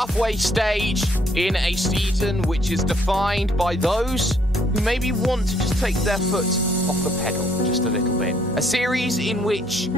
halfway stage in a season which is defined by those who maybe want to just take their foot off the pedal just a little bit. A series in which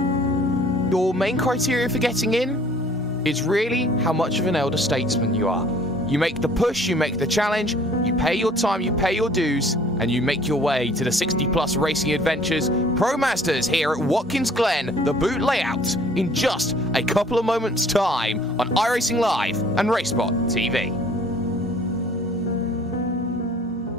your main criteria for getting in is really how much of an elder statesman you are. You make the push, you make the challenge, you pay your time, you pay your dues, and you make your way to the 60 plus racing adventures Pro Mazdas here at Watkins Glen, the boot layout, in just a couple of moments' time on iRacing Live and RaceSpot TV.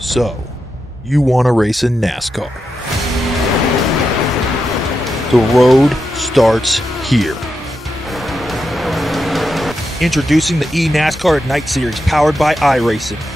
So, you want to race in NASCAR. The road starts here. Introducing the eNASCAR Ignite Series powered by iRacing.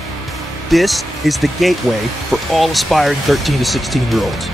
This is the gateway for all aspiring 13 to 16 year olds.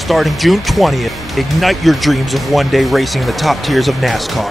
Starting June 20th, ignite your dreams of one day racing in the top tiers of NASCAR.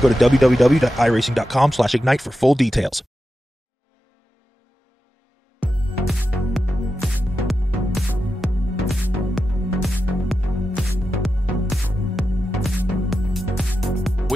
Go to www.iracing.com slash ignite for full details.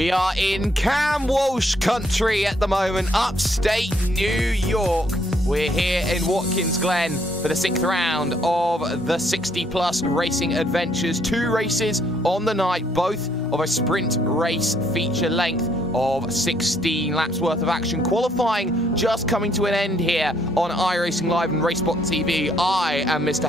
We are in Cam Walsh country at the moment, upstate New York. We're here in Watkins Glen for the sixth round of the 60 plus racing adventures. Two races on the night, both of a sprint race feature length of 16 laps worth of action. Qualifying just coming to an end here on iRacing Live and RaceSpot TV. I am Mr.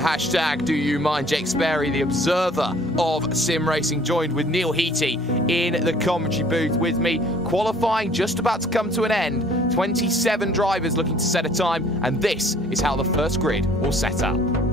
Hashtag Do You Mind Jake Sperry, the observer of sim racing, joined with Neil Heaty in the commentary booth with me. Qualifying just about to come to an end. 27 drivers looking to set a time, and this is how the first grid will set up.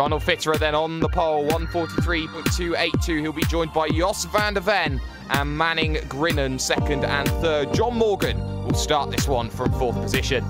Donald Fitterer then on the pole, 143.282. He'll be joined by Jos van der Ven and Manning Grinnan, second and third. John Morgan will start this one from fourth position.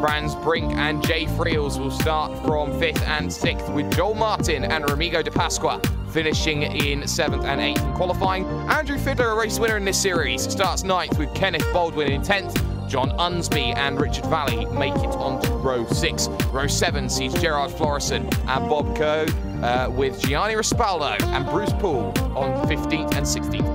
Franz Brink and Jay Friels will start from fifth and sixth, with Joel Martin and Ramigo de Pasqua finishing in seventh and eighth in qualifying. Andrew Fiddler, a race winner in this series, starts ninth with Kenneth Baldwin in tenth. John Unsby and Richard Valley make it onto row six. Row seven sees Gerard Florison and Bob Coe uh, with Gianni Rispaldo and Bruce Poole on 15th and 16th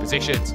positions.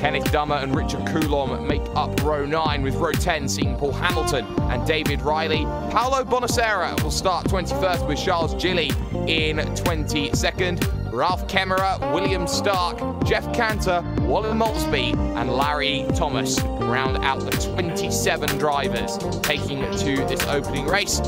Kenneth Dummer and Richard Coulomb make up row 9 with row 10 seeing Paul Hamilton and David Riley. Paolo Bonacera will start 21st with Charles Gilly in 22nd. Ralph Kemmerer, William Stark, Jeff Cantor, Wallen Maltsby, and Larry Thomas round out the 27 drivers taking to this opening race.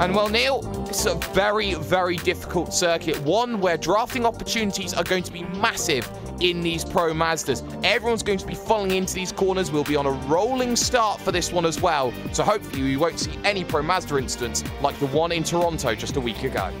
And well, Neil, it's a very, very difficult circuit. One where drafting opportunities are going to be massive in these Pro Mazdas. Everyone's going to be falling into these corners. We'll be on a rolling start for this one as well. So hopefully we won't see any Pro Mazda incidents like the one in Toronto just a week ago.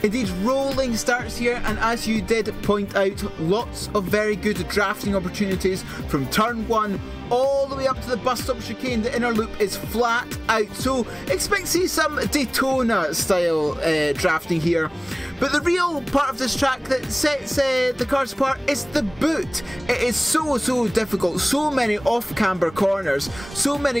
Indeed, rolling starts here, and as you did point out, lots of very good drafting opportunities from turn one all the way up to the bus stop chicane. The inner loop is flat out, so expect to see some Daytona style uh, drafting here. But the real part of this track that sets uh, the cars apart is the boot. It is so, so difficult. So many off camber corners. So many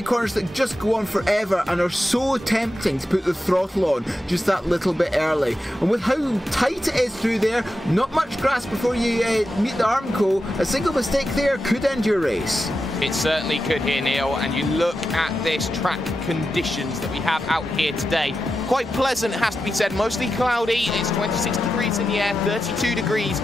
corners that just go on forever and are so tempting to put the throttle on just that little bit early. And with how tight it is through there, not much grass before you uh, meet the Armco, a single mistake there could end your race. It certainly could here, Neil. And you look at this track conditions that we have out here today. Quite pleasant, has to be said. Mostly cloudy. It's 26 degrees in the air, 32 degrees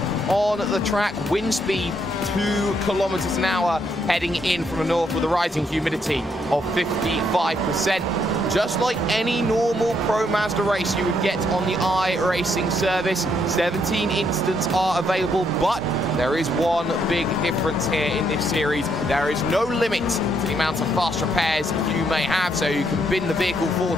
on the track. Wind speed 2 kilometers an hour heading in from the north with a rising humidity of 55% just like any normal Pro Mazda race you would get on the iRacing service. 17 instants are available, but there is one big difference here in this series. There is no limit to the amount of fast repairs you may have, so you can bin the vehicle four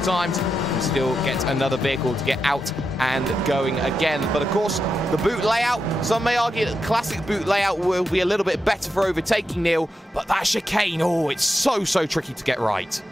times and still get another vehicle to get out and going again. But of course, the boot layout, some may argue that classic boot layout will be a little bit better for overtaking Neil, but that chicane, oh, it's so, so tricky to get right.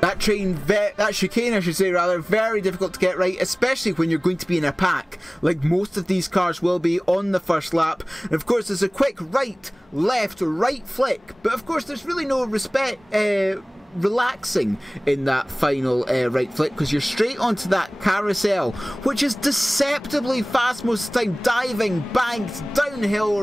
That train, that chicane, I should say, rather, very difficult to get right, especially when you're going to be in a pack, like most of these cars will be on the first lap. And of course, there's a quick right, left, right flick, but of course, there's really no respect. Uh, relaxing in that final uh, right flip because you're straight onto that carousel, which is deceptively fast most of the time, diving, banked, downhill,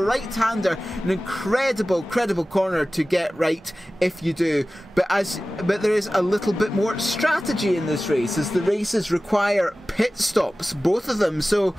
right-hander, an incredible, credible corner to get right if you do. But as but there is a little bit more strategy in this race, as the races require pit stops, both of them. So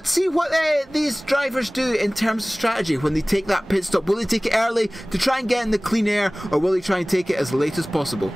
to see what uh, these drivers do in terms of strategy when they take that pit stop. Will they take it early to try and get in the clean air, or will they try and take it as late as possible?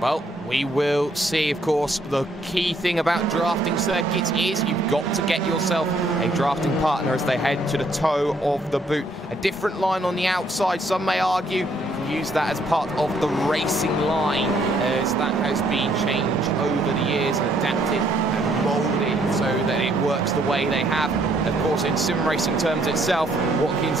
Well, we will see, of course. The key thing about drafting circuits is you've got to get yourself a drafting partner as they head to the toe of the boot. A different line on the outside, some may argue, use that as part of the racing line, as that has been changed over the years and adapted and molded so that it works the way they have. Of course, in sim racing terms itself, Watkins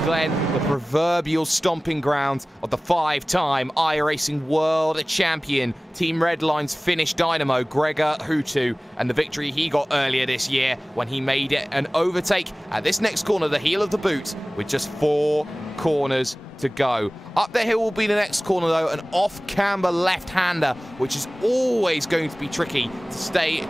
Glen, the proverbial stomping grounds of the five-time iRacing World Champion, Team Redline's Finnish dynamo, Greger Huttu and the victory he got earlier this year when he made it an overtake at this next corner, the heel of the boot, with just four corners to go. Up the hill will be the next corner though, an off-camber left-hander, which is always going to be tricky to stay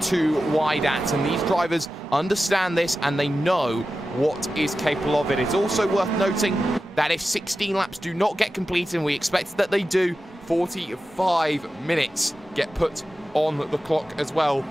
too wide at. And these drivers understand this and they know what is capable of it. It's also worth noting that if 16 laps do not get completed, and we expect that they do, 45 minutes get put on the clock as well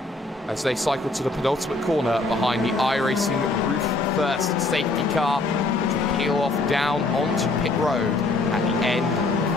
as they cycle to the penultimate corner behind the iRacing Roof First safety car which will peel off down onto pit road at the end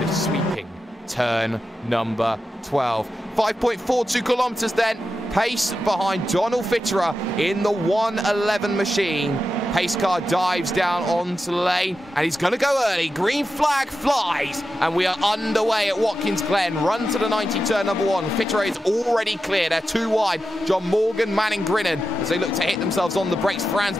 of the sweeping turn number 12. 5.42 kilometres then, pace behind Donald Fitterer in the 111 machine Pace car dives down onto the lane, and he's going to go early. Green flag flies, and we are underway at Watkins Glen. Run to the 90 turn number one. Fitterer is already clear. They're too wide. John Morgan, Manning, Grinnan as they look to hit themselves on the brakes. Franz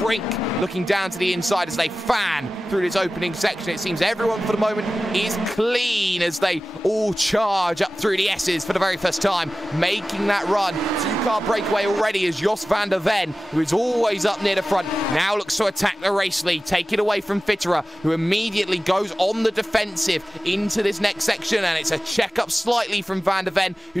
Brink looking down to the inside as they fan through this opening section. It seems everyone for the moment is clean as they all charge up through the S's for the very first time, making that run. Two-car breakaway already as Jos van der Ven, who is always up near the front, now looks to attack the race lead, take it away from Fitterer, who immediately goes on the defensive into this next section, and it's a check up slightly from Van der Ven, who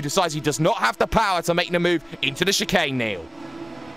decides he does not have the power to make the move into the chicane, Neil.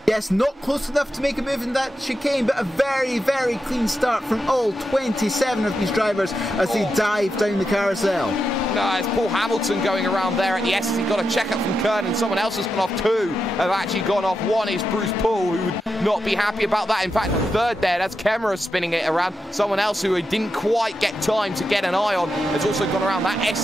Yes, not close enough to make a move in that chicane, but a very, very clean start from all 27 of these drivers as they dive down the carousel. No, it's Paul Hamilton going around there at the S. He got a check up from Kern, and someone else has gone off. Two have actually gone off. One is Bruce Poole, who would not be happy about that. In fact, the third there, that's Kemmerer spinning it around. Someone else who didn't quite get time to get an eye on has also gone around that S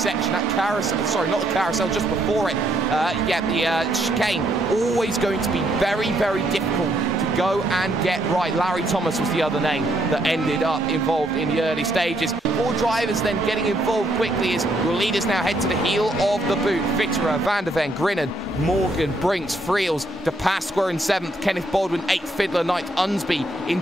section, that carousel. Sorry, not the carousel, just before it. Uh, yeah, the uh, chicane. Always going to be very, very difficult to go and get right. Larry Thomas was the other name that ended up involved in the early stages. Four drivers then getting involved quickly as your leaders now head to the heel of the boot. Fitterer, Van der Ven, Grinnan, Morgan, Brinks, Friels, De Pasqua in seventh, Kenneth Baldwin eighth, Fiddler, ninth, Unsby in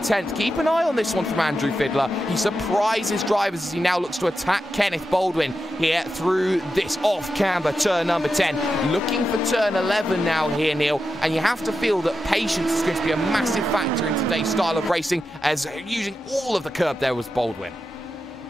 tenth. Keep an eye on this one from Andrew Fiddler. He surprises drivers as he now looks to attack Kenneth Baldwin here through this off-camber turn number 10. Looking for turn 11 now here, Neil, and you have to feel that patience is going to be a massive factor in today's style of racing as using all of the curb there was Baldwin.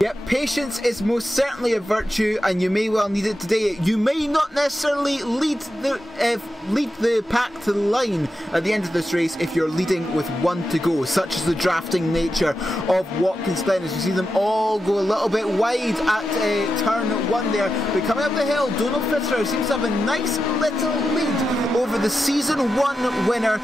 Yep, patience is most certainly a virtue, and you may well need it today. You may not necessarily lead the uh, lead the pack to the line at the end of this race if you're leading with one to go, such as the drafting nature of Watkins Glen. As you see them all go a little bit wide at uh, turn one there, but coming up the hill, Donald Fitterer seems to have a nice little lead over the season one winner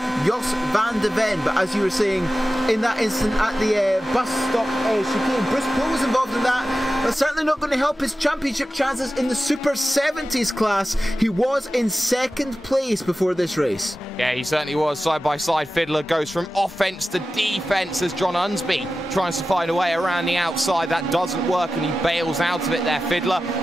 Jos van der Ven. But as you were saying, in that instant at the uh, bus stop uh, chicane, Bruce Poole was involved involved in that. That's certainly not going to help his championship chances in the Super 70s class. He was in second place before this race. Yeah, he certainly was. Side by side, Fiddler goes from offense to defense as John Unsby tries to find a way around the outside. That doesn't work and he bails out of it there, Fiddler.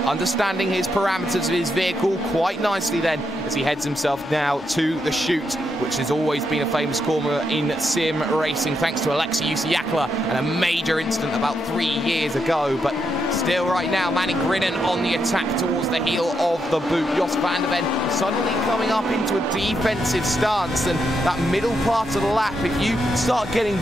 Understanding his parameters of his vehicle quite nicely then as he heads himself now to the chute, which has always been a famous corner in sim racing, thanks to Alexei Usiakla and a major incident about three years ago. But still, right now, Manning Grinnan on the attack towards the heel of the boot. Jos van der Ven suddenly coming up into a defensive stance, and that middle part of the lap, if you start getting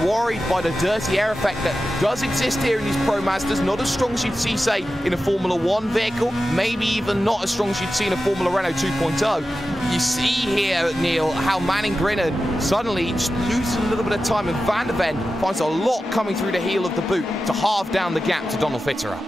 worried by the dirty air effect that does exist here in these Pro Mazdas, not as strong as you'd see, say, in a Formula One vehicle, maybe even not as strong as you'd see in a Formula Renault 2.0. You see here, Neil, how Manning Grinnan suddenly just loses a little bit of time, and Van der Ven finds a lot coming through the heel of the boot to halve down the gap to Donald Fitterer.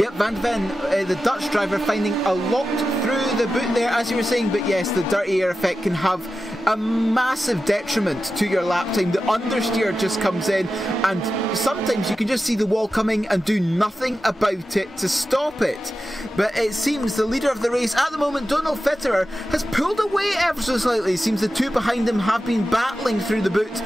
Yep, Van Ven, uh, the Dutch driver, finding a lot through the boot there, as you were saying. But yes, the dirty air effect can have a massive detriment to your lap time. The understeer just comes in, and sometimes you can just see the wall coming and do nothing about it to stop it. But it seems the leader of the race at the moment, Donald Fitterer, has pulled away ever so slightly. It seems the two behind him have been battling through the boot,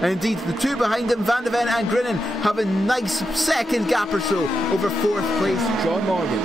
and indeed the two behind him, Van der Ven and Grinnan, have a nice second gap or so over fourth place John Morgan.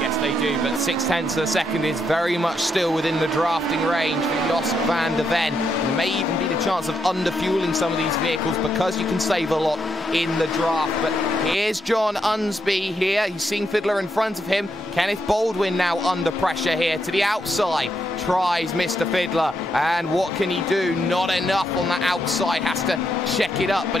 Yes, they do, but six tenths of a second is very much still within the drafting range for Jos van der Ven. There may even be the chance of underfueling some of these vehicles because you can save a lot in the draft. But here's John Unsby here. He's seeing Fiddler in front of him. Kenneth Baldwin now under pressure here to the outside tries Mr. Fiddler. And what can he do? Not enough on the outside. Has to check it up, but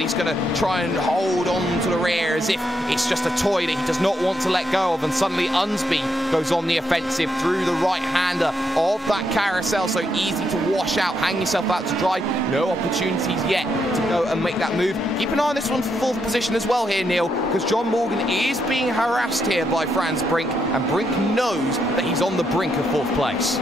he's going to try and hold on to the rear as if it's just a toy that he does not want to let go of. And suddenly Unsby goes on the offensive through the right-hander of that carousel. So easy to wash out, hang yourself out to dry. No opportunities yet to go and make that move. Keep an eye on this one fourth position as well here, Neil, because John Morgan is being harassed here by Franz Brink, and Brink knows that he's on the brink of fourth place.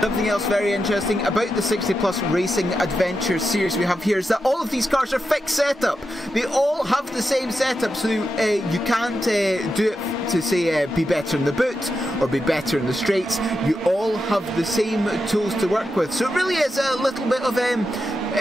Something else very interesting about the 60 Plus Racing Adventure series we have here is that all of these cars are fixed setup. They all have the same setup, so uh, you can't uh, do it to say uh, be better in the boot or be better in the straights. You all have the same tools to work with, so it really is a little bit of um,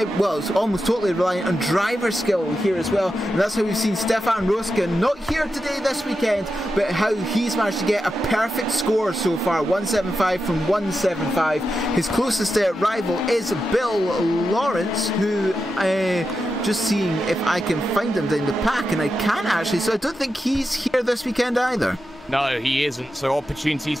well, it's almost totally reliant on driver skill here as well. And that's how we've seen Stefan Roskin, not here today this weekend, but how he's managed to get a perfect score so far 175 from 175. His closest uh, rival is Bill Lawrence, who. Uh, just seeing if I can find him down the pack, and I can actually, so I don't think he's here this weekend either. No, he isn't. So opportunities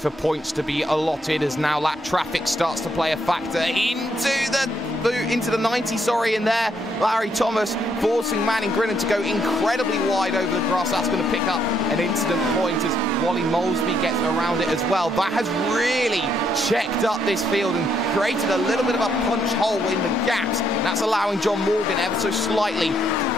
for points to be allotted as now lap traffic starts to play a factor into the boot, into the 90, sorry, in there. Larry Thomas forcing Manning Grinnan to go incredibly wide over the grass. That's going to pick up an incident point as Wally Molesby gets around it as well. That has really checked up this field and created a little bit of a punch hole in the gaps. That's allowing John Morgan ever so slightly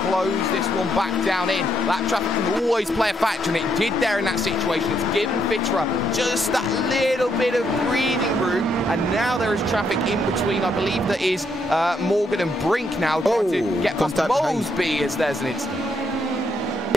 close this one back down in. Lap traffic can always play a factor, and it did there in that situation. It's given Fitterer just that little bit of breathing room, and now there is traffic in between. I believe that is uh, Morgan and Brink now trying oh, to get past Molesby as there's an incident.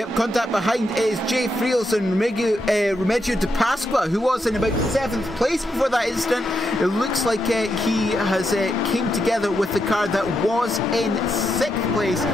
Yep, contact behind is Jay Friels and uh, de Pasqua, who was in about seventh place before that incident. It looks like uh, he has uh, came together with the car that was in sixth place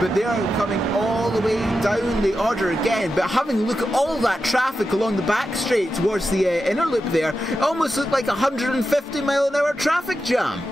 but they are coming all the way down the order again. But having a look at all that traffic along the back straight towards the uh, inner loop there, almost looked like a 150 mile an hour traffic jam.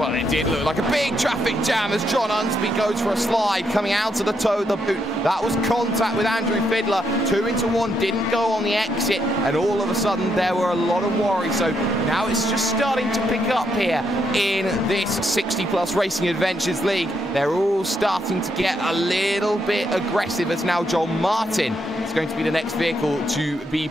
Well, it did look like a big traffic jam as John Unsby goes for a slide coming out of the toe of the boot. That was contact with Andrew Fiddler. Two into one didn't go on the exit, and all of a sudden there were a lot of worries. So now it's just starting to pick up here in this 60 plus Racing Adventures League. They're all starting to get a little bit aggressive as now John Martin is going to be the next vehicle to be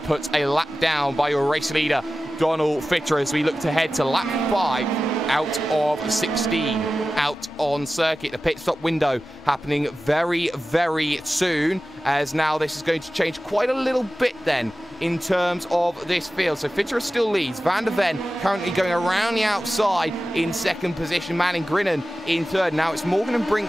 put a lap down by your race leader, Donald Fitterer, as we look to head to lap five out of 16 out on circuit. The pit stop window happening very, very soon, as now this is going to change quite a little bit then in terms of this field. So Fitterer still leads. Van der Ven currently going around the outside in second position. Manning Grinnan in third. Now it's Morgan and Brink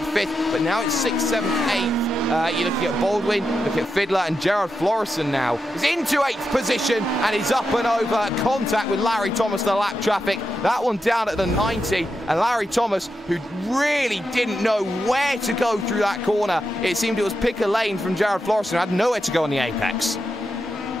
fifth, but now it's sixth, seventh, eighth. Uh, you're looking at Baldwin, look at Fiddler, and Gerard Florison now is into eighth position and he's up and over contact with Larry Thomas, the lap traffic. That one down at the 90, and Larry Thomas, who really didn't know where to go through that corner. It seemed it was pick a lane from Gerard Florison, had nowhere to go on the apex.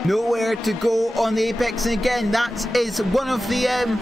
Nowhere to go on the apex, and again, that is one of the. Um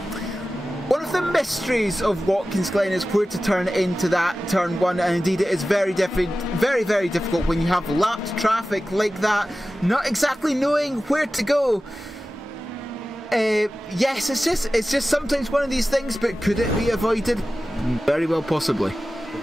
one of the mysteries of Watkins Glen is where to turn into that turn one, and indeed it is very very very difficult when you have lapped traffic like that, not exactly knowing where to go. Uh, yes, it's just it's just sometimes one of these things, but could it be avoided? Very well, possibly.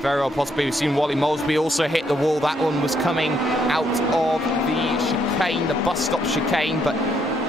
Very well, possibly. We've seen Wally Mosby also hit the wall. That one was coming out of the chicane, the bus stop chicane, but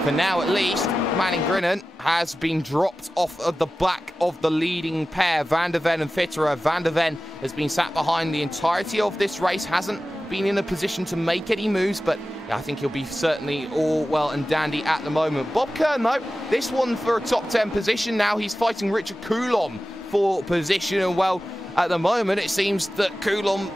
for now at least, Manning Grinnan has been dropped off of the back of the leading pair, Van der Ven and Fitterer. Van der Ven has been sat behind the entirety of this race, hasn't been in a position to make any moves, but I think he'll be certainly all well and dandy at the moment. Bob Kern, though, this one for a top 10 position now. He's fighting Richard Coulomb for position, and well, at the moment, it seems that Coulomb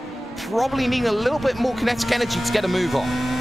probably needing a little bit more kinetic energy to get a move on.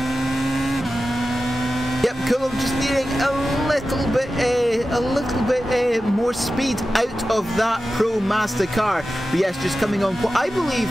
Yep, Coulomb just needing a little bit, uh, a little bit uh, more speed out of that Pro Mazda car. But yes, just coming on what I believe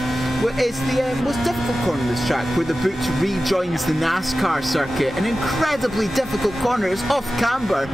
is the uh, most difficult corner of this track, where the boot rejoins the NASCAR circuit. An incredibly difficult corner. It's off camber.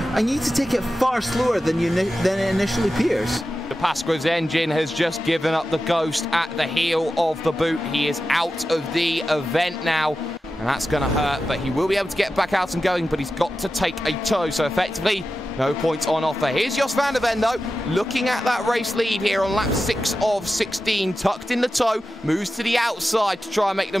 I need to take it far slower than you than it initially appears. The Pasqua's engine has just given up the ghost at the heel of the boot. He is out of the event now and that's going to hurt, but he will be able to get back out and going, but he's got to take a tow, so effectively, no points on offer. Here's Jos van der Ven, though, looking at that race lead here on lap 6 of 16, tucked in the toe, moves to the outside to try and make the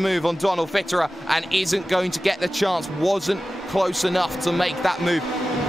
move on Donald Fitterer, and isn't going to get the chance, wasn't close enough to make that move.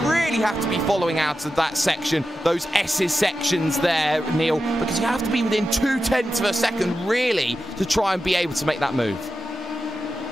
Really have to be following out of that section, those S's sections there, Neil, because you have to be within two tenths of a second, really, to try and be able to make that move.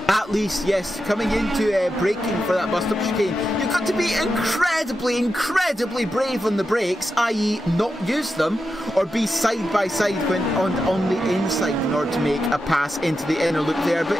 At least, yes, coming into uh, braking for that bus stop chicane, you've got to be incredibly, incredibly brave on the brakes, i.e. not use them, or be side by side when on, on the inside in order to make a pass into the inner loop there. But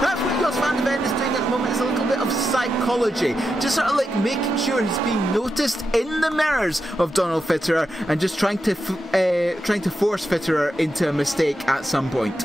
that's what Jos van der Ven is doing at the moment, is a little bit of psychology. Just sort of like making sure he's being noticed in the mirrors of Donald Fitterer and just trying to, uh, trying to force Fitterer into a mistake at some point.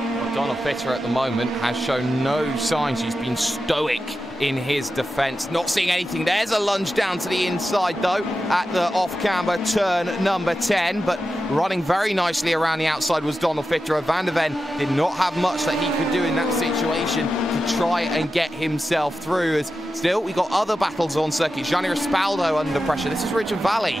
Donald Fitter at the moment has shown no signs. He's been stoic in his defence. Not seeing anything. There's a lunge down to the inside, though, at the off-camber turn number 10. But running very nicely around the outside was Donald Fitter. Van der Ven did not have much that he could do in that situation to try and get himself through. As still, we got other battles on circuit. Gianni Rispaldo under pressure. This is Richard Valley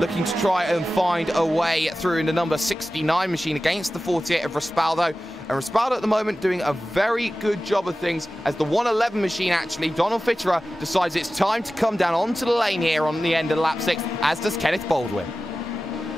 looking to try and find a way through in the number 69 machine against the 48 of Rispaldo. And Rispaldo at the moment doing a very good job of things as the 111 machine actually, Donald Fitterer decides it's time to come down onto the lane here on the end of lap six, as does Kenneth Baldwin.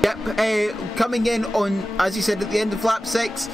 Yep, uh, coming in on, as you said, at the end of lap six,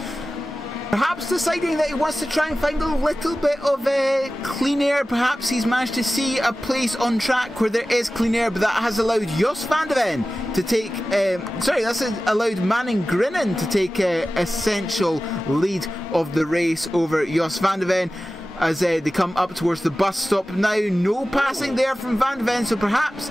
Perhaps deciding that he wants to try and find a little bit of uh, clean air. Perhaps he's managed to see a place on track where there is clean air, but that has allowed Jos van der Ven to take. Um, sorry, that's allowed Manning Grinnan to take uh, essential lead of the race over Jos van der Ven as uh, they come up towards the bus stop. Now, no passing there from Van der Ven, so perhaps.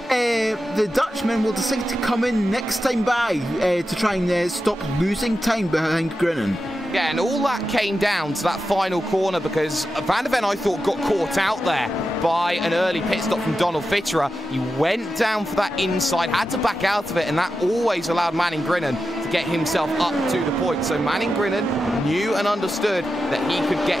Uh, the Dutchman will decide to come in next time by uh, to try and uh, stop losing time behind Grinnan. Yeah, and all that came down to that final corner because Van der Ven, I thought, got caught out there by an early pit stop from Donald Fitterer. He went down for that inside, had to back out of it, and that always allowed Manning Grinnan to get himself up to the point. So Manning Grinnan knew and understood that he could get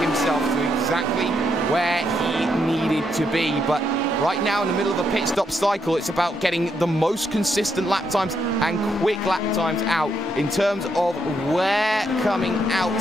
himself to exactly where he needed to be. But Right now, in the middle of a pit stop cycle, it's about getting the most consistent lap times and quick lap times out. In terms of where coming out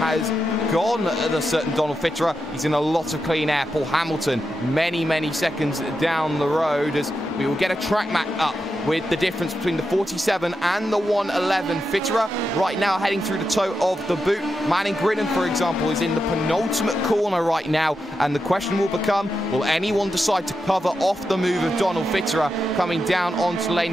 has gone a certain Donald Fitterer, he's in a lot of clean air. Paul Hamilton, many, many seconds down the road as we will get a track map up with the difference between the 47 and the 111. Fitterer right now heading through the toe of the boot. Manning Grinnan, for example, is in the penultimate corner right now, and the question will become, will anyone decide to cover off the move of Donald Fitterer coming down onto lane?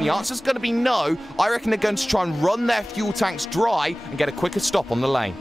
The is going to be no. I reckon they're going to try and run their fuel tanks dry and get a quicker stop on the lane.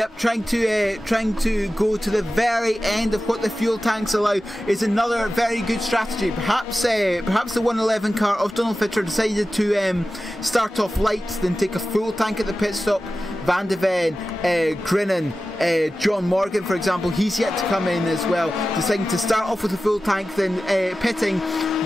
Yep, trying to uh, trying to go to the very end of what the fuel tanks allow is another very good strategy. Perhaps uh, perhaps the 111 car of Donald Fitterer decided to um, start off light, then take a full tank at the pit stop. Van der Ven, uh, Grinnan, uh, John Morgan, for example, he's yet to come in as well, deciding to start off with a full tank, then uh, pitting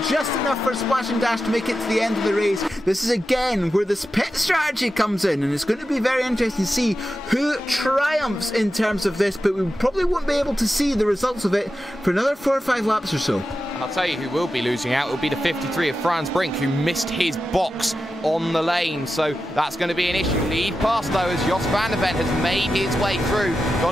just enough for a splash and dash to make it to the end of the race. This is again where this pit strategy comes in, and it's going to be very interesting to see who triumphs in terms of this, but we probably won't be able to see the results of it for another four or five laps or so. And I'll tell you who will be losing out. It'll be the 53 of Franz Brink, who missed his box on the lane. So that's going to be an issue. Lead pass, though, as Jos van der Ven has made his way through. Got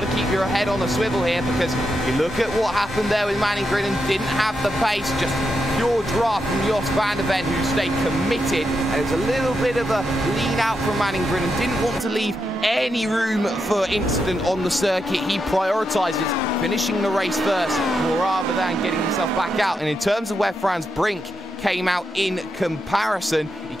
to keep your head on the swivel here because you look at what happened there with Manning Grinnan. Didn't have the pace, just pure draft from Jos van der Ven, who stayed committed. And it was a little bit of a lean out from Manning Grinnan. Didn't want to leave any room for incident on the circuit. He prioritises finishing the race first rather than getting himself back out. And in terms of where Franz Brink came out in comparison. He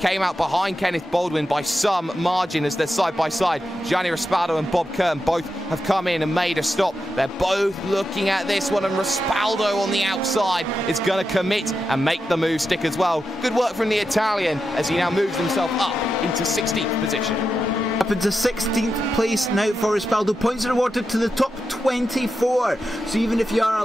came out behind Kenneth Baldwin by some margin as they're side by side. Gianni Rispaldo and Bob Kern both have come in and made a stop. They're both looking at this one, and Rispaldo on the outside is going to commit and make the move stick as well. Good work from the Italian as he now moves himself up into 16th position. Up into 16th place now for Rispaldo. Points are awarded to the top 24. So even if you are a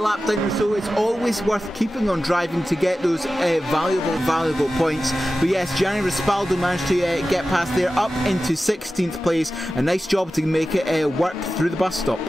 lap down or so, it's always worth keeping on driving to get those uh, valuable, valuable points. But yes, Gianni Rispaldo managed to uh, get past there, up into 16th place. A nice job to make it uh, work through the bus stop.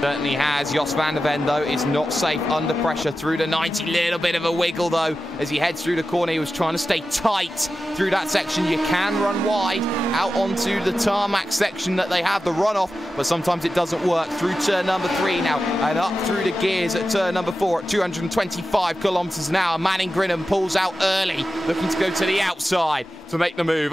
Certainly has. Jos van der Ven, though, is not safe under pressure through the 90. Little bit of a wiggle, though, as he heads through the corner. He was trying to stay tight through that section. You can run wide out onto the tarmac section that they have, the runoff, but sometimes it doesn't work. Through turn number three now, and up through the gears at turn number four at 225 kilometres an hour. Manning Grinnan pulls out early, looking to go to the outside to make the move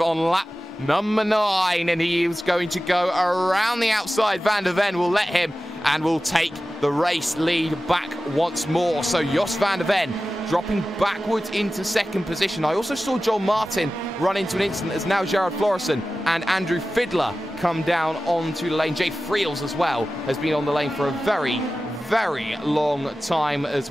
on lap number nine, and he is going to go around the outside. Van der Ven will let him and will take the race lead back once more. So Jos van der Ven dropping backwards into second position. I also saw John Martin run into an incident as now Jared Florison and Andrew Fiddler come down onto the lane. Jay Friels as well has been on the lane for a very, very long time as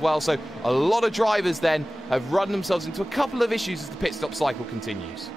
well. So a lot of drivers then have run themselves into a couple of issues as the pit stop cycle continues.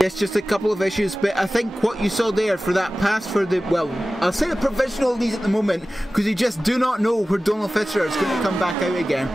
Yes, just a couple of issues, but I think what you saw there for that pass for the, well, I'll say the provisional lead at the moment, because you just do not know where Donald Fisher is going to come back out again.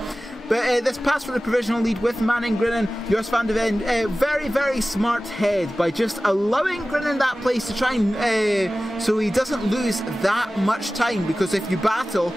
But uh, this pass for the provisional lead with Manning Grinnan, Jos van der Ven, uh, very, very smart head by just allowing Grinnan that place to try and, uh, so he doesn't lose that much time, because if you battle,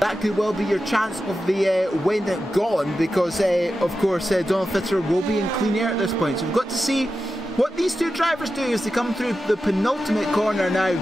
that could well be your chance of the uh, win gone because, uh, of course, uh, Donald Fisher will be in clean air at this point. So we've got to see what these two drivers do is they come through the penultimate corner now.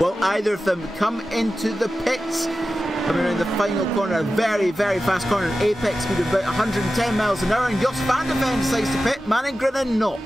Will either of them come into the pits? Coming around the final corner, a very, very fast corner, apex speed of about 110 miles an hour, and Jos van der Ven decides to pit, Manning Grinnan not.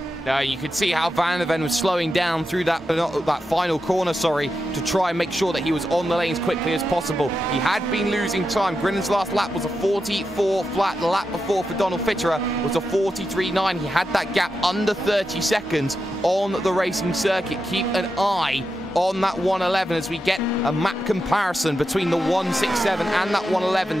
Now you could see how Van der Ven was slowing down through that uh, that final corner, sorry, to try and make sure that he was on the lane as quickly as possible. He had been losing time. Grinnan's last lap was a 44 flat. The lap before for Donald Fitterer was a 43.9. He had that gap under 30 seconds on the racing circuit. Keep an eye on that 111 as we get a map comparison between the 167 and that 111.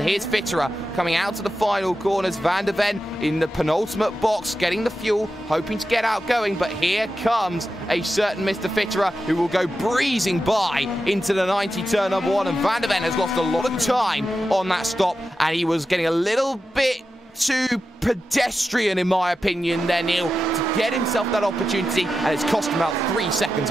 Here's Fitterer coming out to the final corners. Van der Ven in the penultimate box, getting the fuel, hoping to get out going. But here comes a certain Mr. Fitterer who will go breezing by into the 90 turn number one. And Van der Ven has lost a lot of time on that stop, and he was getting a little bit too pedestrian, in my opinion, there, Neil, to get himself that opportunity, and it's cost him about three seconds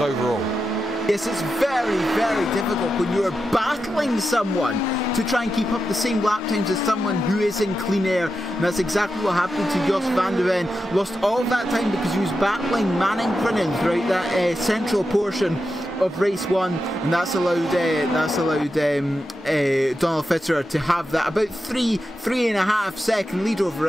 overall. Yes, it's very, very difficult when you're battling someone to try and keep up the same lap times as someone who is in clean air. And that's exactly what happened to Jos van der Ven. Lost all that time because he was battling Manning Grinnan throughout that uh, central portion of race one, and that's allowed uh, that's allowed um, uh, Donald Fitterer to have that about three three and a half second lead over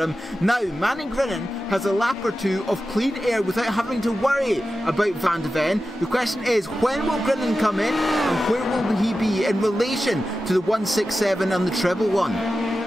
him. Now Manning Grinnan has a lap or two of clean air without having to worry about Van der Ven. The question is when will Grinnan come in, and where will he be in relation to the 167 and the treble one?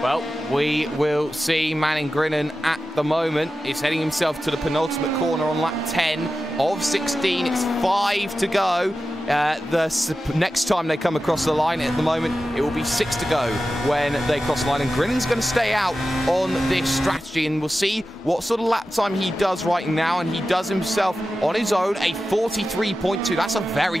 Well, we will see Manning Grinnan at the moment. He's heading himself to the penultimate corner on lap 10 of 16. It's five to go. Uh, the next time they come across the line at the moment, it will be six to go when they cross the line. And Grinnen's going to stay out on this strategy, and we'll see what sort of lap time he does right now. And he does himself on his own a 43.2. That's a very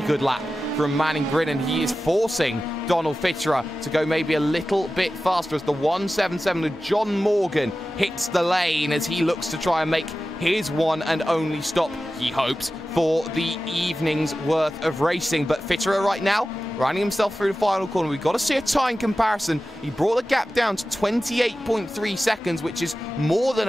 good lap from Manning Grinnan. He is forcing Donald Fitterer to go maybe a little bit faster as the 177 of John Morgan hits the lane as he looks to try and make his one and only stop, he hopes, for the evening's worth of racing. But Fitterer right now running himself through the final corner. We've got to see a time comparison. He brought the gap down to 28.3 seconds, which is more than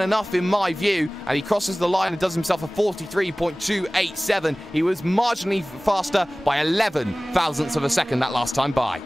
enough in my view. And he crosses the line and does himself a 43.287. He was marginally faster by 11 thousandths of a second that last time by.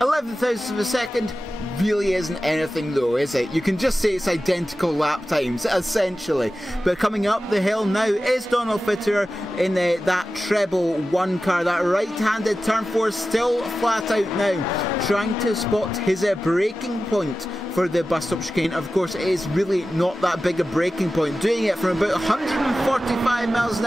11 thousandths of a second really isn't anything though, is it? You can just say it's identical lap times, essentially. But coming up the hill now is Donald Fitterer in the, that treble one car, that right-handed turn four still flat out now, trying to spot his uh, braking point for the bus stop chicane. Of course, it is really not that big a braking point, doing it from about 145 miles an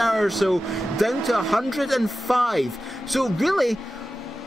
hour or so down to 105. So really,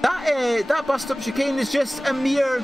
that uh, that bus stop chicane is just a mere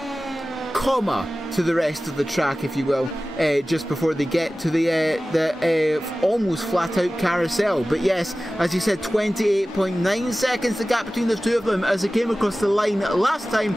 comma to the rest of the track, if you will, uh, just before they get to the uh, the uh, almost flat out carousel. But yes, as you said, 28.9 seconds the gap between the two of them as they came across the line last time.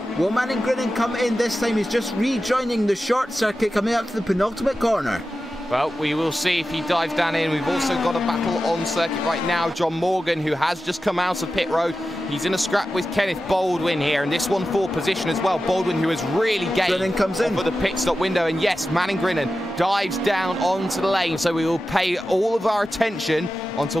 Will Manning Grinnan come in this time? He's just rejoining the short circuit coming up to the penultimate corner. Well, we will see if he dives down in. We've also got a battle on circuit right now. John Morgan, who has just come out of pit road. He's in a scrap with Kenneth Baldwin here, and this one for position as well. Baldwin, who has really gained Grinnan comes in. for the pit stop window. And yes, Manning Grinnan dives down onto the lane. So we will pay all of our attention onto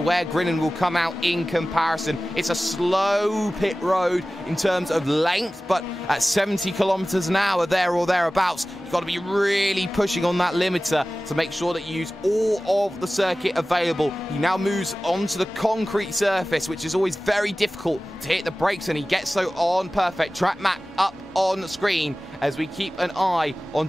where Grinnan will come out in comparison. It's a slow pit road in terms of length, but at 70 kilometers an hour there or thereabouts, you've got to be really pushing on that limiter to make sure that you use all of the circuit available. He now moves onto the concrete surface, which is always very difficult to hit the brakes, and he gets so on perfect. Track map up on the screen as we keep an eye on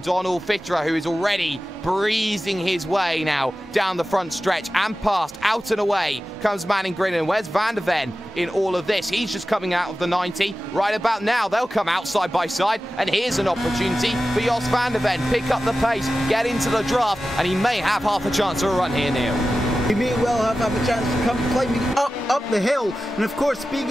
Donald Fitterer, who is already breezing his way now down the front stretch and past, out and away comes Manning Grinnan. Where's Van der Ven in all of this? He's just coming out of the 90. Right about now, they'll come out side by side, and here's an opportunity for Jos Van der Ven. Pick up the pace, get into the draft, and he may have half a chance of a run here, Neil. He may well have, have a chance to come climbing up up the hill. And of course, being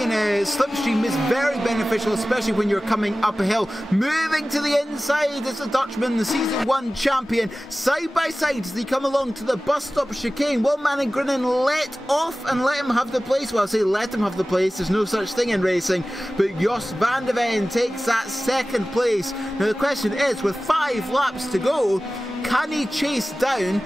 in a slipstream is very beneficial, especially when you're coming up a hill. Moving to the inside is the Dutchman, the season one champion. Side by side as they come along to the bus stop chicane. Will Manning Grinnan let off and let him have the place? Well, I say let him have the place. There's no such thing in racing. But Jos van der Ven takes that second place. Now the question is, with five laps to go, can he chase down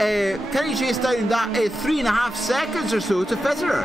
uh, can he chase down that uh, three and a half seconds or so to Fitterer?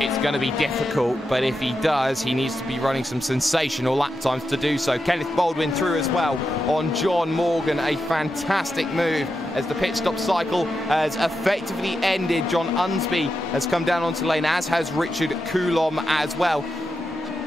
It's going to be difficult, but if he does, he needs to be running some sensational lap times to do so. Kenneth Baldwin through as well on John Morgan. A fantastic move as the pit stop cycle has effectively ended. John Unsby has come down onto lane, as has Richard Coulomb as well.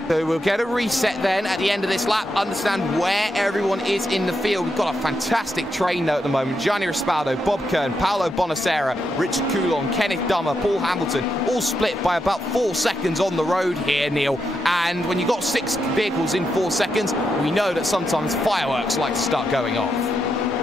So we'll get a reset then at the end of this lap, understand where everyone is in the field. We've got a fantastic train though at the moment. Gianni Rispaldo, Bob Kern, Paolo Bonacera, Richard Coulomb, Kenneth Dummer, Paul Hamilton, all split by about four seconds on the road here, Neil. And when you've got six vehicles in four seconds, we know that sometimes fireworks like to start going off.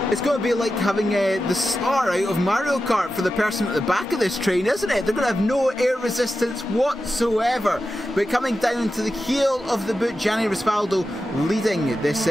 It's going to be like having uh, the star out of Mario Kart for the person at the back of this train, isn't it? They're going to have no air resistance whatsoever. But coming down to the heel of the boot, Gianni Rispaldo leading this uh,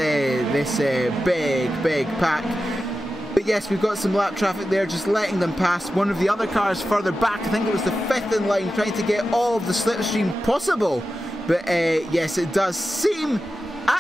this uh, big, big pack. But yes, we've got some lap traffic there, just letting them pass. One of the other cars further back, I think it was the fifth in line, trying to get all of the slipstream possible. But uh, yes, it does seem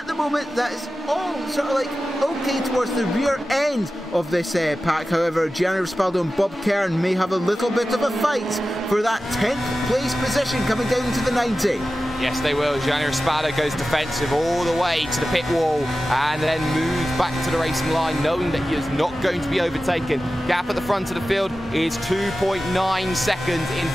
at the moment that is all sort of like okay towards the rear end of this uh, pack. However, Gianni Rispaldo and Bob Kern may have a little bit of a fight for that 10th place position coming down to the 90. Yes, they will. Gianni Rispaldo goes defensive all the way to the pit wall and then moves back to the racing line, knowing that he is not going to be overtaken. Gap at the front of the field is 2.9 seconds in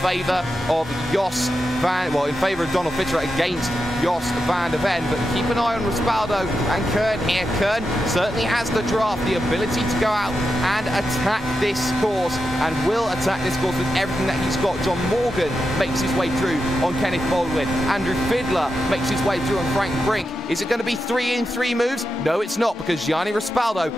favour of Jos Van, well, in favour of Donald Fitterer against Jos van der Ven. But keep an eye on Rispaldo and Kern here. Kern certainly has the draft, the ability to go out and attack this course and will attack this course with everything that he's got. John Morgan makes his way through on Kenneth Baldwin. Andrew Fiddler makes his way through on Frank Brink. Is it going to be three in three moves? No, it's not because Gianni Rispaldo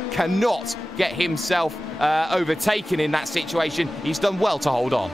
cannot get himself uh, overtaken in that situation. He's done well to hold on.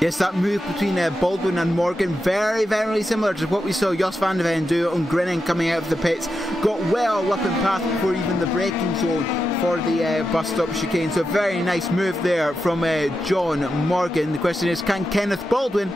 Yes, that move between uh, Baldwin and Morgan, very, very similar to what we saw Jos van de Ven do on Grinnan coming out of the pits. Got well up in path before even the braking zone for the uh, bus stop chicane. So very nice move there from uh, John Morgan. The question is, can Kenneth Baldwin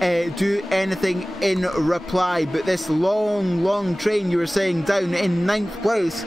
uh, do anything in reply? But this long, long train you were saying down in ninth place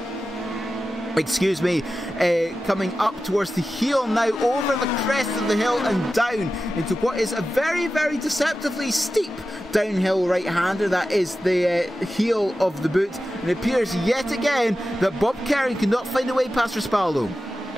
excuse me, uh, coming up towards the heel now over the crest of the hill and down into what is a very, very deceptively steep downhill right-hander. That is the uh, heel of the boot. And it appears yet again that Bob Kern cannot find a way past Rispaldo.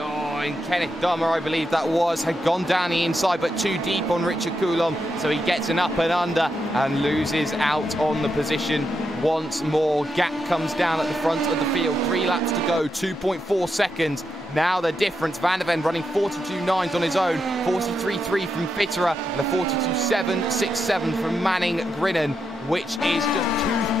Oh, and Kenneth Dummer, I believe that was, had gone down the inside, but too deep on Richard Coulomb. So he gets an up and under and loses out on the position once more. Gap comes down at the front of the field. Three laps to go, 2.4 seconds. Now the difference, Van der Ven running 42.9s on his own, 43.3 from Fitterer, and a 42.767 from Manning Grinnan, which is just two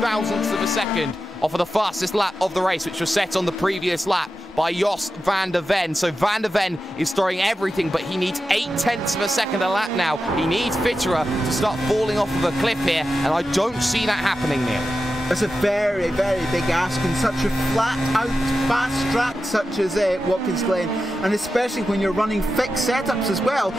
thousandths of a second off of the fastest lap of the race, which was set on the previous lap by Jos van der Ven. So van der Ven is throwing everything, but he needs eight tenths of a second a lap now. He needs Fitterer to start falling off of a cliff here, and I don't see that happening, Neil. It's a very, very big ask in such a flat out, fast track such as uh, Watkins Glen, and especially when you're running fixed setups as well,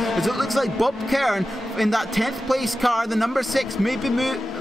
as it looks like Bob Kern in that 10th place car, the number 6, maybe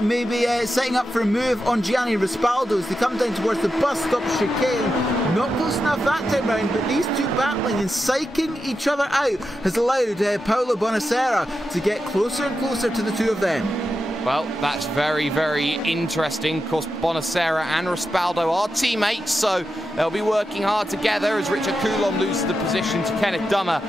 maybe uh, setting up for a move on Gianni Rispaldo as they come down towards the bus stop chicane. Not close enough that time round, but these two battling and psyching each other out has allowed uh, Paolo Bonasera to get closer and closer to the two of them. Well, that's very, very interesting. Of course, Bonacera and Rispaldo are teammates, so they'll be working hard together as Richard Coulomb loses the position to Kenneth Dummer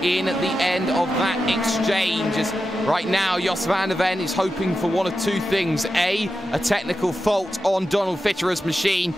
in the end of that exchange. As right now, Jos van der Ven is hoping for one of two things. A, a technical fault on Donald Fitterer's machine,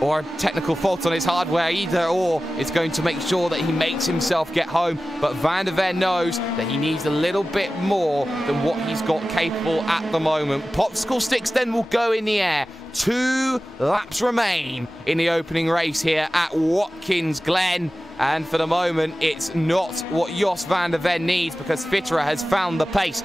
or a technical fault on his hardware. Either or is going to make sure that he makes himself get home. But Van der Ven knows that he needs a little bit more than what he's got capable at the moment. Popsicle sticks then will go in the air. Two laps remain in the opening race here at Watkins Glen. And for the moment, it's not what Jos van der Ven needs because Fitterer has found the pace.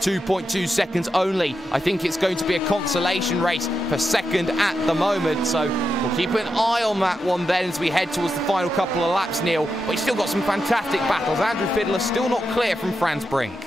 2.2 seconds only. I think it's going to be a consolation race for second at the moment. So keep an eye on that one then as we head towards the final couple of laps, Neil. But he's still got some fantastic battles. Andrew Fiedler still not clear from Franz Brink.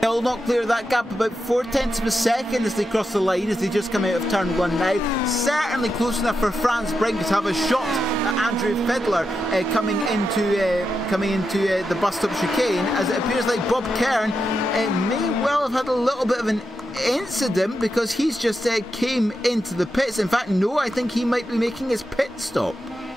They'll not clear that gap about four tenths of a second as they cross the line as they just come out of turn one now. Certainly close enough for Franz Brink to have a shot at Andrew Fiddler uh, coming into uh, coming into uh, the bus stop chicane as it appears like Bob Kern uh, may well have had a little bit of an incident because he's just uh, came into the pits. In fact, no, I think he might be making his pit stop.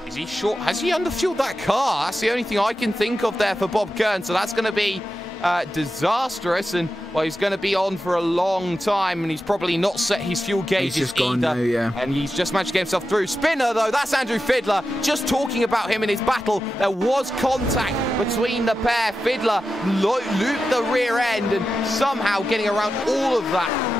Is he short? Has he underfueled that car? That's the only thing I can think of there for Bob Kern. So that's going to be uh, disastrous. And, well, he's going to be on for a long time, and he's probably not set his fuel gauges he's just either. Gone now, yeah. And he's just managed to get himself through. Spinner, though, that's Andrew Fiddler. Just talking about him in his battle, there was contact between the pair. Fiddler lo looped the rear end, and somehow getting around all of that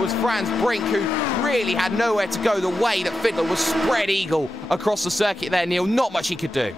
was Franz Brink, who really had nowhere to go the way that Fiddler was spread eagle across the circuit there, Neil. Not much he could do.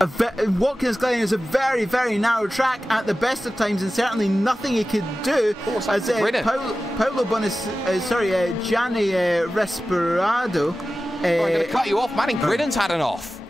Watkins Glen is a very, very narrow track at the best of times, and certainly nothing he could do. Oh, as uh, Bonis, uh, sorry, uh, Gianni uh, Respirado. oh, I'm going to cut you off. Manning Grinnan's had an off.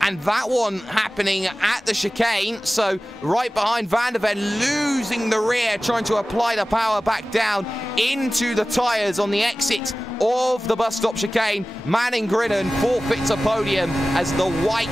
And that one happening at the chicane. So right behind Van der Ven, losing the rear, trying to apply the power back down into the tyres on the exit of the bus stop chicane. Manning Grinnan forfeits a podium as the white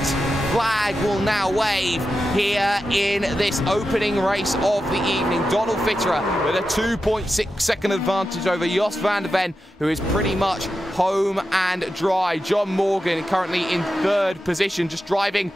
flag will now wave here in this opening race of the evening. Donald Fitterer with a 2.6 second advantage over Jos van der Ven, who is pretty much home and dry. John Morgan currently in third position, just driving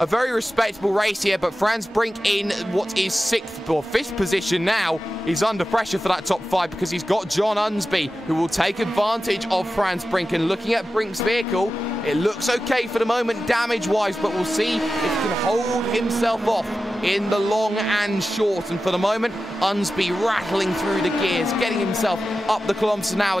a very respectable race here, but Franz Brink in what is sixth or fifth position now is under pressure for that top five because he's got John Unsby, who will take advantage of Franz Brink. And looking at Brink's vehicle, it looks okay for the moment damage-wise, but we'll see if he can hold himself off in the long and short. And for the moment, Unsby rattling through the gears, getting himself up the kilometres an hour,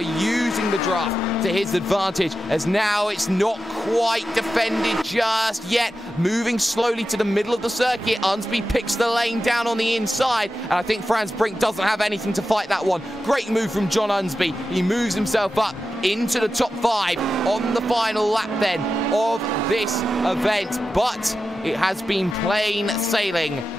using the draft to his advantage, as now it's not quite defended just yet. Moving slowly to the middle of the circuit, Unsby picks the lane down on the inside, and I think Franz Brink doesn't have anything to fight that one. Great move from John Unsby. He moves himself up into the top five on the final lap then of this event, but it has been plain sailing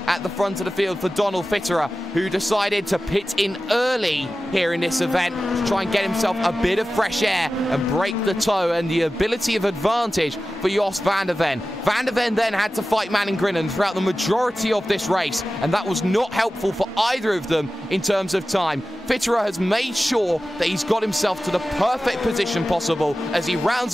at the front of the field for Donald Fitterer, who decided to pit in early here in this event to try and get himself a bit of fresh air and break the toe and the ability of advantage for Jos van der Ven. Van der Ven then had to fight Manning Grinnan throughout the majority of this race, and that was not helpful for either of them in terms of time. Fitterer has made sure that he's got himself to the perfect position possible as he rounds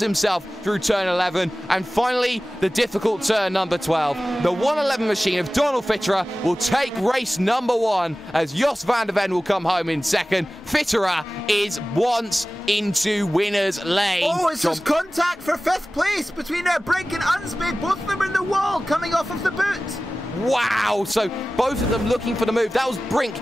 himself through turn 11 and finally the difficult turn number 12. The 111 machine of Donald Fitterer will take race number one as Jos van der Ven will come home in second. Fitterer is once into winner's lane. Oh, it's just contact for fifth place between uh, Brink and Unsby. Both of them are in the wall coming off of the boot. Wow, so both of them looking for the move. That was Brink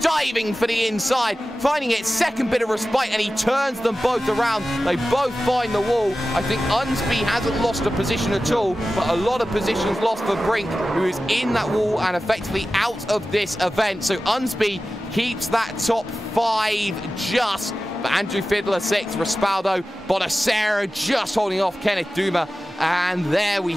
diving for the inside, finding it second bit of respite, and he turns them both around. They both find the wall. I think Unsby hasn't lost a position at all, but a lot of positions lost for Brink, who is in that wall and effectively out of this event. So Unsby keeps that top five just but Andrew Fiddler six, Rispaldo, Bonacera just holding off Kenneth Duma. And there we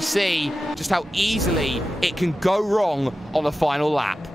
see just how easily it can go wrong on the final lap.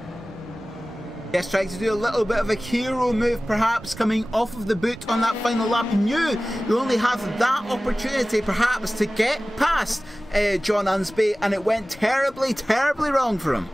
Yes, trying to do a little bit of a hero move, perhaps coming off of the boot on that final lap. You knew you only have that opportunity, perhaps, to get past uh, John Unsby, and it went terribly, terribly wrong for him.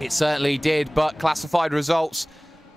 It certainly did, but classified results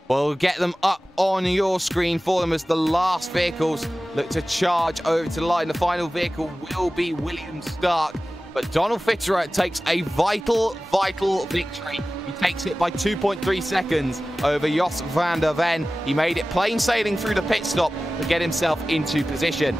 We'll get them up on your screen for them as the last vehicles look to charge over to the line. The final vehicle will be William Stark. But Donald Fitterer takes a vital, vital victory. He takes it by 2.3 seconds over Jos van der Ven. He made it plain sailing through the pit stop to get himself into position.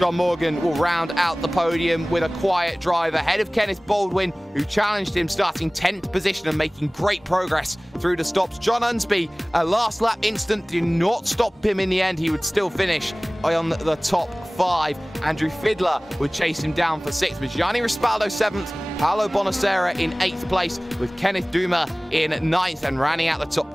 John Morgan will round out the podium with a quiet drive ahead of Kenneth Baldwin, who challenged him starting 10th position and making great progress through the stops. John Unsby, a last lap instant, did not stop him in the end. He would still finish on the top five. Andrew Fiddler would chase him down for sixth, with Gianni Rispaldo seventh, Paolo Bonacera in eighth place, with Kenneth Duma in ninth, and rounding out the top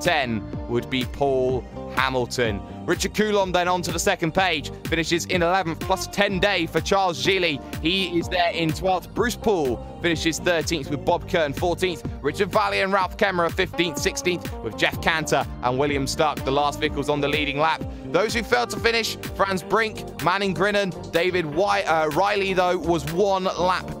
10 would be Paul Hamilton. Richard Coulomb then on to the second page, finishes in 11th, plus 10 day for Charles Gilly. He is there in 12th. Bruce Poole finishes 13th with Bob Kern 14th. Richard Valley and Ralph Kemmerer 15th, 16th with Jeff Cantor and William Stark, the last vehicles on the leading lap. Those who failed to finish, Franz Brink, Manning Grinnan, David White, uh, Riley, though, was one lap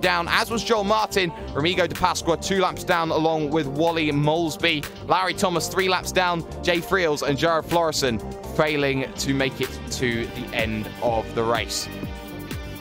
down, as was Joel Martin. Ramigo de Pasqua, two laps down, along with Wally Molesby. Larry Thomas, three laps down. Jay Friels and Jared Florison failing to make it to the end of the race.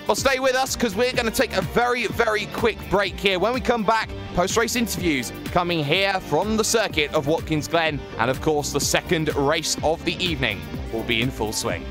Well, stay with us because we're going to take a very, very quick break here. When we come back, post-race interviews coming here from the circuit of Watkins Glen. And of course, the second race of the evening will be in full swing.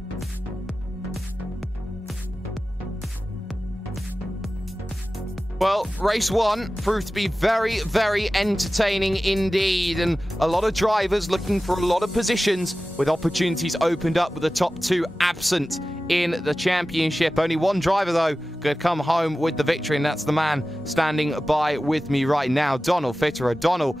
Well, race one proved to be very, very entertaining indeed, and a lot of drivers looking for a lot of positions with opportunities opened up with the top two absent in the championship. Only one driver, though, could come home with the victory, and that's the man standing by with me right now, Donald Fitterer. Donald,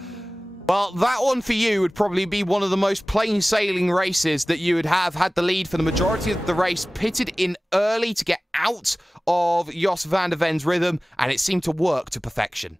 well, that one for you would probably be one of the most plain sailing races that you would have had the lead for the majority of the race, pitted in early to get out of Jos van der Ven's rhythm, and it seemed to work to perfection.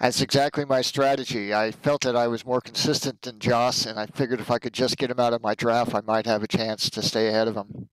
That's exactly my strategy. I felt that I was more consistent than Joss, and I figured if I could just get him out of my draft, I might have a chance to stay ahead of him.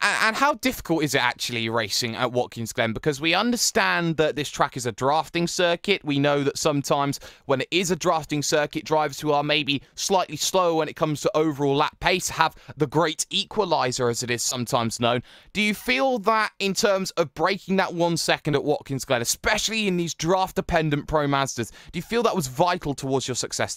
And how difficult is it actually racing at Watkins Glen? Because we understand that this track is a drafting circuit. We know that sometimes when it is a drafting circuit, drivers who are maybe slightly slow when it comes to overall lap pace have the great equalizer, as it is sometimes known. Do you feel that in terms of breaking that one second at Watkins Glen, especially in these draft dependent Pro Mazdas, do you feel that was vital towards your success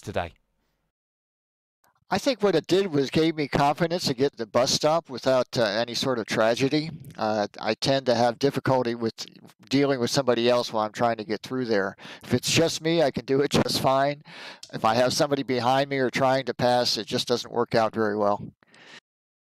today? I think what it did was gave me confidence to get to the bus stop without uh, any sort of tragedy. Uh, I tend to have difficulty with dealing with somebody else while I'm trying to get through there. If it's just me, I can do it just fine. If I have somebody behind me or trying to pass, it just doesn't work out very well.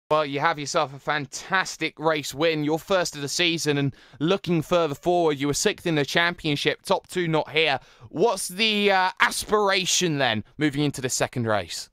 Well, you have yourself a fantastic race win, your first of the season, and looking further forward, you were sixth in the championship, top two not here. What's the uh, aspiration then moving into the second race?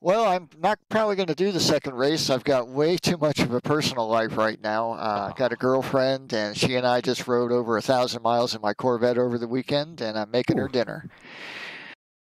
Well, I'm not probably going to do the second race. I've got way too much of a personal life right now. Uh, I've got a girlfriend, and she and I just rode over a thousand miles in my Corvette over the weekend, and I'm making Ooh. her dinner.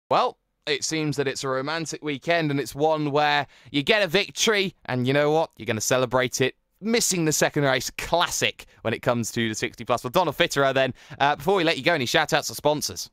Well, it seems that it's a romantic weekend, and it's one where you get a victory, and you know what? You're going to celebrate it missing the second race classic when it comes to the 60 plus. Well, Donald Fitterer, then, uh, before we let you go, any shout outs to sponsors?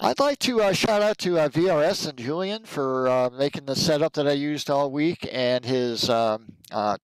I'd like to uh, shout out to uh, VRS and Julian for uh, making the setup that I used all week and his um, uh,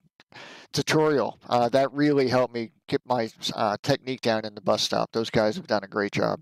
tutorial. Uh, that really helped me get my uh, technique down in the bus stop. Those guys have done a great job.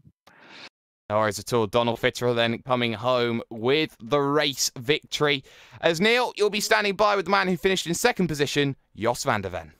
No worries at all. Donald Fitterer then coming home with the race victory. As Neil, you'll be standing by with the man who finished in second position, Jos van der Ven.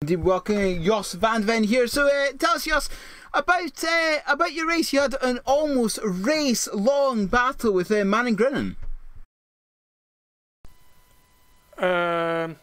Indeed, welcome Jos van Ven here. So tell us, Jos, about uh, about your race, you had an almost race-long battle with uh, Manning Grinnan. Um,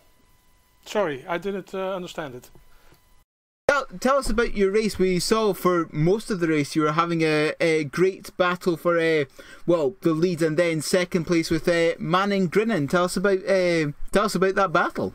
sorry, I didn't uh, understand it. Tell, tell us about your race. We saw for most of the race you were having a, a great battle for uh, well the lead and then second place with uh, Manning Grinnan. Tell us about uh, tell us about that battle.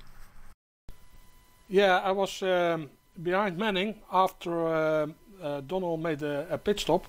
Yeah, I was um, behind Manning after uh, uh, Donald made a, a pit stop,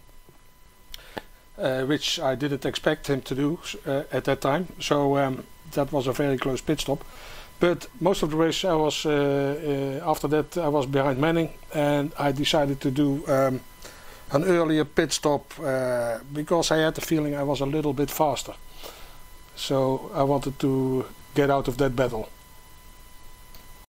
uh, which I didn't expect him to do uh, at that time. So um, that was a very close pit stop. But most of the race, I was uh, uh, after that I was behind Manning, and I decided to do um, an earlier pit stop because I had the feeling I was a little bit faster. So I wanted to get out of that battle.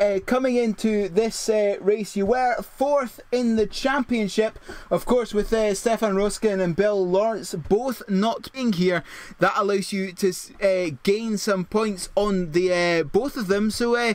Uh, coming into this uh, race, you were fourth in the championship. Of course, with uh, Stefan Roskin and Bill Lawrence both not being here, that allows you to uh, gain some points on the uh, both of them. So, uh,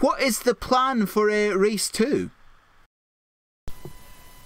what is the plan for race two?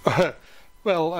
well,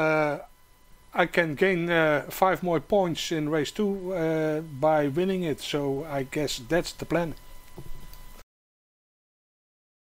I can gain five more points in race two by winning it. So, I guess that's the plan.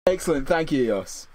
Excellent, thank you, Jos.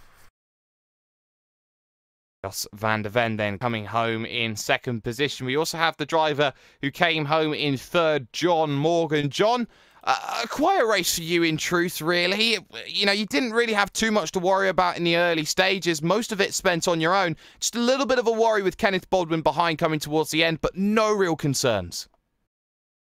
Jos van der Ven then coming home in second position. We also have the driver who came home in third, John Morgan. John, uh, quite a race for you in truth, really. You know, you didn't really have too much to worry about in the early stages. Most of it spent on your own. Just a little bit of a worry with Kenneth Baldwin behind coming towards the end, but no real concerns.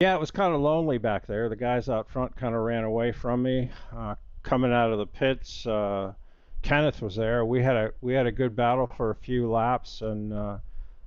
Yeah, it was kind of lonely back there. The guys out front kind of ran away from me. Uh, coming out of the pits. Uh, Kenneth was there. We had a we had a good battle for a few laps, and uh,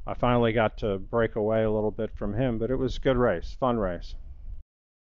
I finally got to break away a little bit from him. But it was a good race, fun race.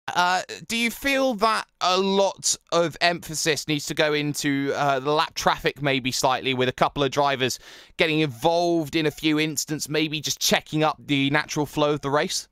Uh, do you feel that a lot of emphasis needs to go into uh, the lap traffic, maybe slightly, with a couple of drivers getting involved in a few instances, maybe just checking up the natural flow of the race?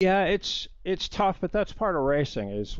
Yeah, it's it's tough, but that's part of racing. Is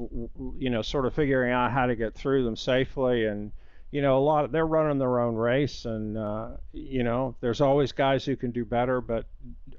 you know sort of figuring out how to get through them safely, and you know a lot of, they're running their own race, and uh, you know there's always guys who can do better, but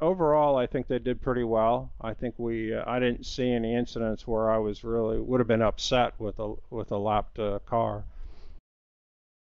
overall I think they did pretty well. I think we uh, I didn't see any incidents where I was really would have been upset with a with a lapped uh, car.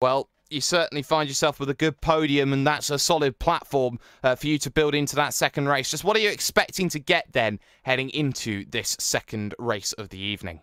Well, you certainly find yourself with a good podium, and that's a solid platform uh, for you to build into that second race. Just what are you expecting to get then heading into this second race of the evening?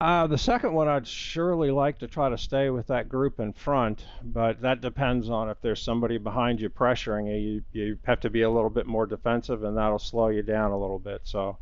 Uh, the second one, I'd surely like to try to stay with that group in front, but that depends on if there's somebody behind you pressuring you. You, you have to be a little bit more defensive, and that'll slow you down a little bit. So,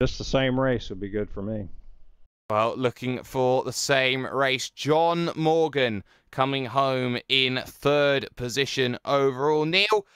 just the same race would be good for me. Well, looking for the same race. John Morgan coming home in third position overall. Neil,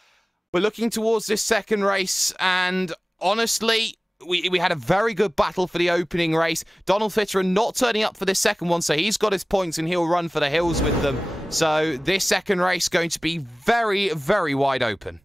we're looking towards this second race, and honestly, we, we had a very good battle for the opening race. Donald Fitterer not turning up for this second one, so he's got his points and he'll run for the hills with them. So this second race going to be very, very wide open.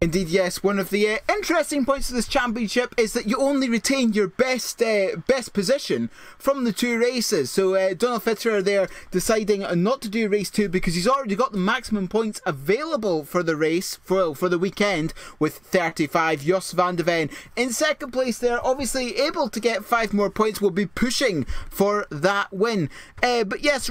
Indeed, yes. One of the uh, interesting points of this championship is that you only retain your best uh, best position from the two races. So uh, Donald Fitterer there deciding not to do race two because he's already got the maximum points available for the race for for the weekend with 35. Jos van de Ven in second place there, obviously able to get five more points. Will be pushing for that win. Uh, but yes,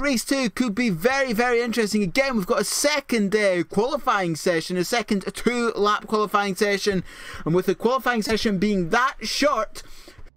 race two could be very very interesting. Again, we've got a second uh, qualifying session, a second two lap qualifying session, and with the qualifying session being that short,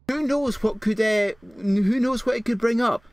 who knows what could uh, who knows what it could bring up.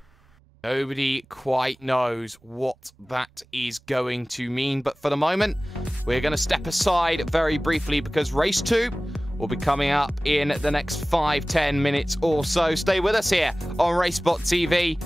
Nobody quite knows what that is going to mean, but for the moment, we're going to step aside very briefly because race two will be coming up in the next five, ten minutes or so. Stay with us here on RaceSpot TV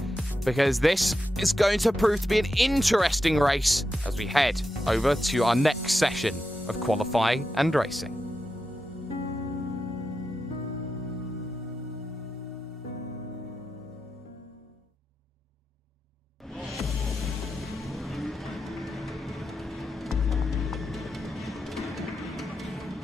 because this is going to prove to be an interesting race as we head over to our next session of qualifying and racing.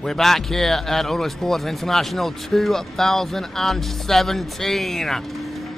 We're back here at Autosports International 2017.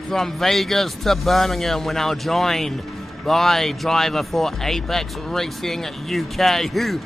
From Vegas to Birmingham, we're now joined by driver for Apex Racing UK, who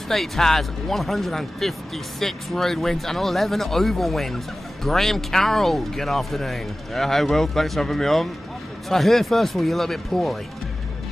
states has 156 road wins and 11 oval wins. Graham Carroll, good afternoon. Yeah, hi Will, thanks for having me on. So I heard first of all you're a little bit poorly.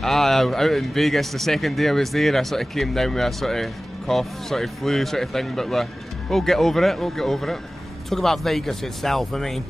Ah, out in Vegas the second day I was there, I sort of came down with a sort of cough, sort of flu sort of thing, but we'll, we'll get over it, we'll get over it. Talk about Vegas itself, I mean,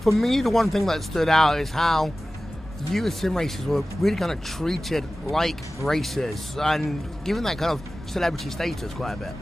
for me the one thing that stood out is how you as sim racers were really kind of treated like racers and given that kind of celebrity status quite a bit.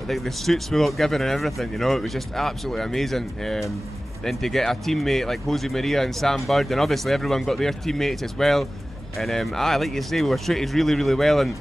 I think the suits we got given and everything, you know, it was just absolutely amazing. Um, then to get a teammate like Jose Maria and Sam Bird, and obviously everyone got their teammates as well. And um, ah, like you say, we were treated really, really well. And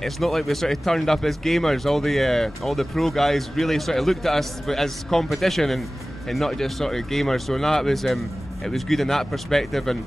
it's not like we sort of turned up as gamers. All the uh, all the pro guys really sort of looked at us as competition and, and not just sort of gamers. So that was um, it was good in that perspective. And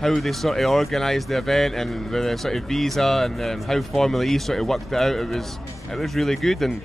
how they sort of organised the event and with the sort of visa and um, how Formula E sort of worked it out. It was it was really good and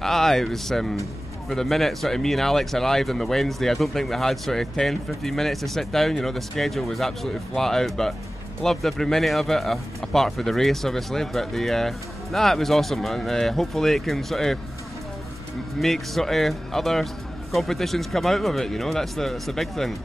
ah, it was um, for the minute sort of me and Alex arrived on the Wednesday. I don't think we had sort of 10, 15 minutes to sit down. You know, the schedule was absolutely flat out, but loved every minute of it. Uh, apart from the race, obviously, but the uh, nah, it was awesome, and uh, hopefully it can sort of make sort of other competitions come out of it. You know, that's the that's the big thing.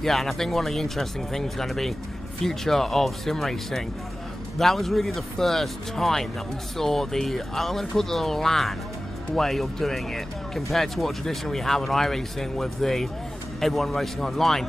Yeah, and I think one of the interesting things is going to be future of sim racing. That was really the first time that we saw the I'm going to call it the LAN way of doing it compared to what traditionally we have in iRacing with the everyone racing online.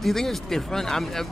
Do you think it's different? Um, um,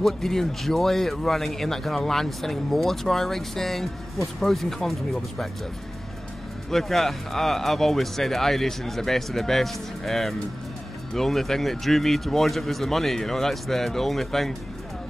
what did you enjoy running in that kind of LAN setting more to iRacing? What's the pros and cons from your perspective? Look, I, have always said that iRacing is the best of the best. Um, the only thing that drew me towards it was the money. You know, that's the the only thing.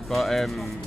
But um,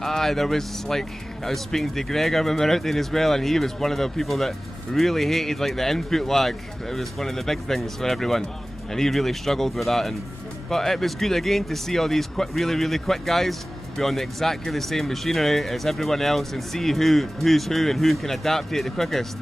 aye, there was like I was speaking to Greger when we were out there as well, and he was one of the people that really hated like the input lag. It was one of the big things for everyone, and he really struggled with that. And but it was good again to see all these quick, really really quick guys be on exactly the same machinery as everyone else and see who who's who and who can adapt it the quickest.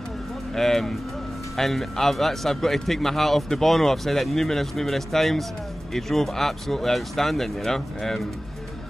Um, and I've, that's I've got to take my hat off to Bono. I've said that numerous, numerous times. He drove absolutely outstanding, you know. Um,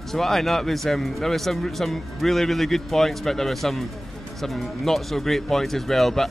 so I know it was um, there was some some really really good points, but there were some some not so great points as well. But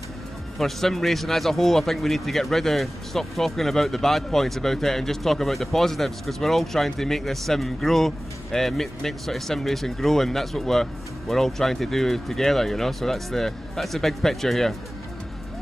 for sim racing as a whole, I think we need to get rid of stop talking about the bad points about it and just talk about the positives because we're all trying to make this sim grow, uh, make, make sort of sim racing grow, and that's what we're we're all trying to do together, you know. So that's the that's the big picture here.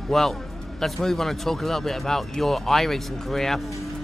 Well, let's move on and talk a little bit about your iRacing career.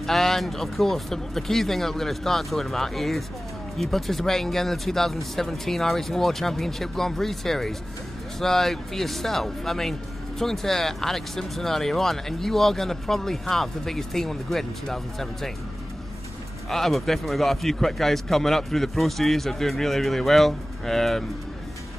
And of course, the, the key thing that we're going to start talking about is you participating again in the 2017 iRacing World Championship Grand Prix Series. So for yourself, I mean, talking to Alex Simpson earlier on, and you are going to probably have the biggest team on the grid in 2017. Ah, we've definitely got a few quick guys coming up through the Pro Series. They're doing really, really well. Um,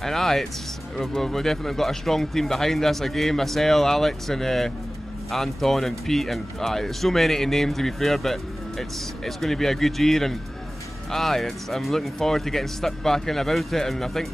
and ah, it's we've, we've, definitely got a strong team behind us. Again, myself, Alex, and uh, Anton and Pete, and uh, so many to name to be fair. But it's it's going to be a good year, and ah, it's, I'm looking forward to getting stuck back in about it. And I think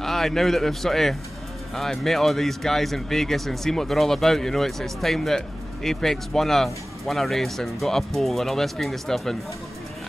ah, now that we've sort of ah, met all these guys in Vegas and seen what they're all about, you know, it's it's time that Apex won a won a race and got a pole and all this kind of stuff. And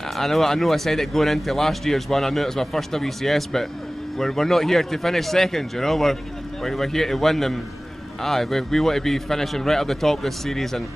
I know I know I said it going into last year's one. I knew it was my first WCS, but we're, we're not here to finish second. You know, we're we're, we're here to win. them. ah, we, we want to be finishing right up the top this series. And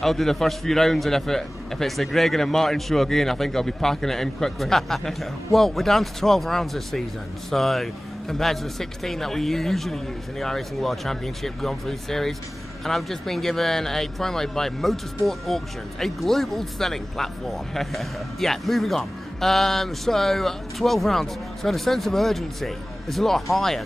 I'll do the first few rounds, and if it if it's the Greger and Martin show again, I think I'll be packing it in quickly. well, we're down to 12 rounds this season, so compared to the 16 that we usually use in the iRacing World Championship Grand Prix Series, and I've just been given a promo by Motorsport Auctions, a global selling platform. yeah, moving on. Um, so, 12 rounds. So, the sense of urgency is a lot higher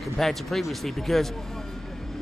compared to previously because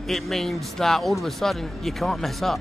it means that all of a sudden you can't mess up.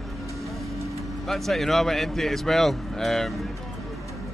That's it, you know, I went into it as well. Um,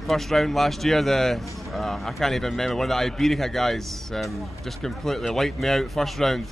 first round last year, the uh, I can't even remember one of the Iberica guys um, just completely wiped me out first round.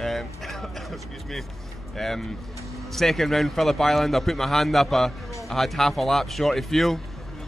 Um, excuse me. Um, second round, Phillip Island, I put my hand up, I, I had half a lap short of fuel.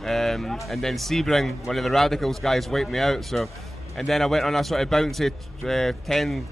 Um, and then Sebring, one of the Radicals guys, wiped me out. So, and then I went on a sort of bouncy uh, 10,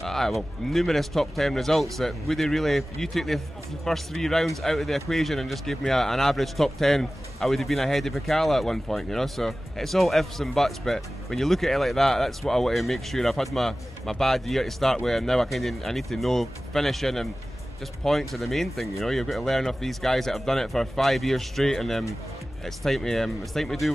uh, well, numerous top 10 results that would they really, you took the first three rounds out of the equation and just gave me a, an average top 10, I would have been ahead of Picala at one point, you know. So it's all ifs and buts, but when you look at it like that, that's what I want to make sure. I've had my, my bad year to start with, and now I kind of I need to know finishing and just points are the main thing. You know, you've got to learn off these guys that have done it for five years straight, and um, it's time to um, it's time to do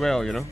well. You know.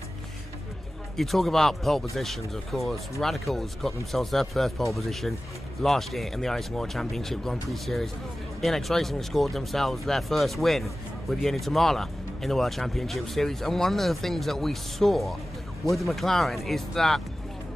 You talk about pole positions, of course. Radicals got themselves their first pole position last year in the Ice World Championship Grand Prix Series. NX Racing scored themselves their first win with Jenny Tamala in the World Championship Series. And one of the things that we saw with the McLaren is that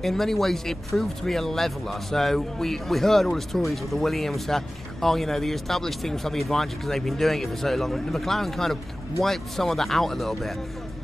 in many ways it proved to be a leveler. So we, we heard all the stories of the Williams that oh, you know, the established teams have the advantage because they've been doing it for so long. The McLaren kind of wiped some of that out a little bit.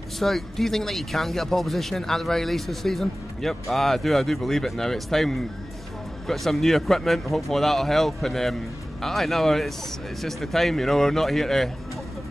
So, do you think that you can get a pole position at the very least this season? Yep, I do. I do believe it now. It's time. Got some new equipment. Hopefully that'll help. And um, I know it's it's just the time. You know, we're not here to.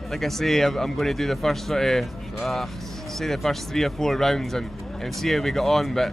Like I say, I'm going to do the first sort of, uh, say the first three or four rounds and, and see how we get on. But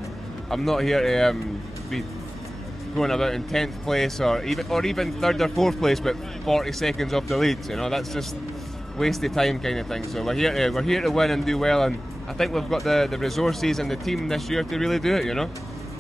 I'm not here to um, be going about in tenth place or even or even third or fourth place, but 40 seconds off the lead. You know, that's just wasted time kind of thing. So we're here to we're here to win and do well, and I think we've got the, the resources and the team this year to really do it. You know.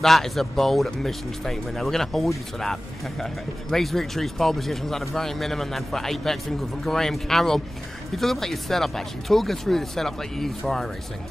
That is a bold mission statement. Now we're going to hold you to that. Race victories, pole positions at the very minimum, then for Apex and for Graham Carroll. You talk about your setup actually. Talk us through the setup that you use for iRacing.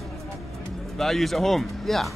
That I use at home. Yeah.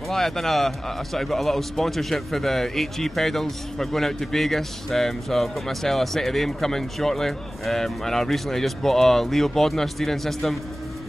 Well, I done a, I sort of got a little sponsorship for the HE pedals for going out to Vegas. Um, so I've got myself a set of them coming shortly, um, and I recently just bought a Leo Bodnar steering system.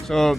So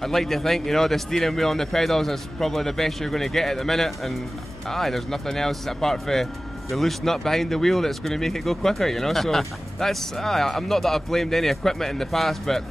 I'd like to think, you know, the steering wheel and the pedals is probably the best you're going to get at the minute, and aye, there's nothing else apart from the loose nut behind the wheel that's going to make it go quicker, you know. So that's aye, I'm not that I've blamed any equipment in the past, but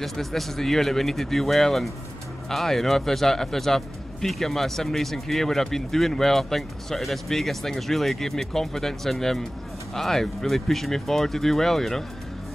just this, this is the year that we need to do well, and aye, you know, if there's a if there's a peak in my sim racing career where I've been doing well. I think sort of this Vegas thing has really given me confidence and um, aye, really pushing me forward to do well, you know.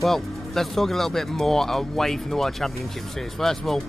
Well, let's talk a little bit more away from the World Championship Series. First of all,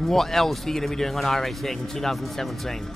what else are you going to be doing on iRacing in 2017?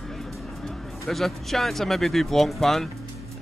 There's a chance I maybe do Blancpain.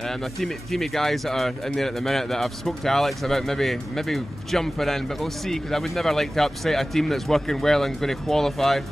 Um, a team, team of guys that are in there at the minute that I've spoke to Alex about maybe maybe jumping in, but we'll see because I would never like to upset a team that's working well and going to qualify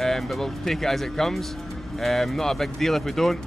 um, but we'll take it as it comes. Um, not a big deal if we don't.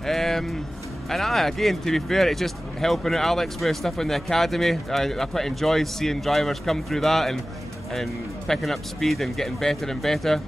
Um, and I, again, to be fair, it's just helping out Alex with stuff in the academy. I, I quite enjoy seeing drivers come through that and, and picking up speed and getting better and better.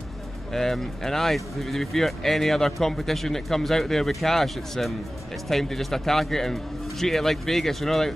Um, and I, to be fair, any other competition that comes out there with cash, it's um, it's time to just attack it and treat it like Vegas. You know, like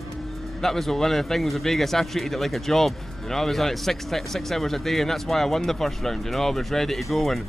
that was one of the things with Vegas. I treated it like a job. You know, I was Yeah. on it six six hours a day, and that's why I won the first round. You know, I was ready to go, and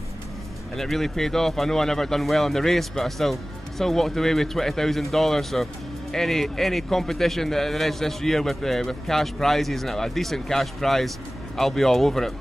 and it really paid off. I know I never done well in the race, but I still still walked away with twenty thousand dollars. So any any competition that there is this year with uh, with cash prizes and a decent cash prize, I'll be all over it.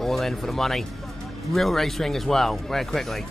All in for the money. Real racing as well, very quickly.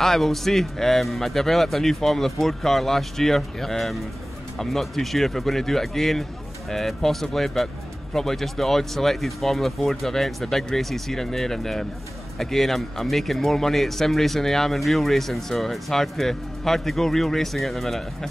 I will see. Um, I developed a new Formula Ford car last year. Yep. Um, I'm not too sure if we're going to do it again, uh, possibly, but probably just the odd selected Formula Ford events, the big races here and there. And um, again, I'm, I'm making more money at sim racing than I am in real racing, so it's hard to hard to go real racing at the minute.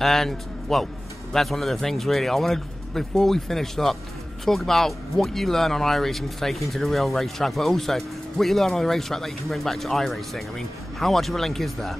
And well, that's one of the things really. I want to before we finish up, talk about what you learn on iRacing to take into the real racetrack, but also what you learn on the racetrack that you can bring back to iRacing. I mean, how much of a link is there?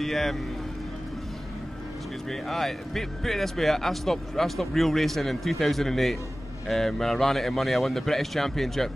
the um, me. I put, it this way. I stopped. I stopped real racing in 2008 um, when I ran out of money. I won the British Championship,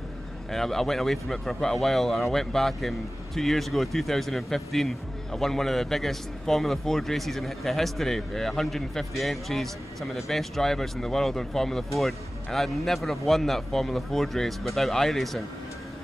and I, I went away from it for quite a while. And I went back um, two years ago, 2015. I won one of the biggest Formula Ford races in to history. Uh, 150 entries, some of the best drivers in the world on Formula Ford, and I'd never have won that Formula Ford race without iRacing.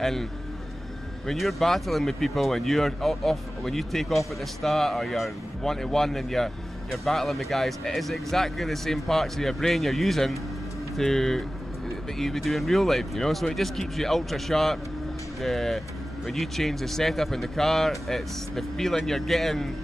And when you're battling with people and you're off when you take off at the start or you're one to one and you're you're battling the guys, it is exactly the same parts of your brain you're using to that you would do in real life, you know. So it just keeps you ultra sharp. The, when you change the setup in the car, it's the feeling you're getting.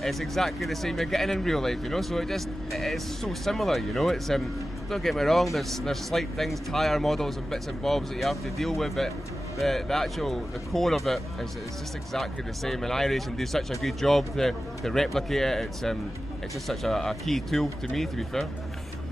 It's exactly the same you're getting in real life, you know. So it just it's so similar, you know. It's um, don't get me wrong. There's there's slight things, tire models and bits and bobs that you have to deal with, but the, the actual the core of it is, is just exactly the same. And iRacing do such a good job to, to replicate it. It's um, it's just such a, a key tool to me, to be fair.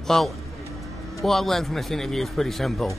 Well, what I've learned from this interview is pretty simple.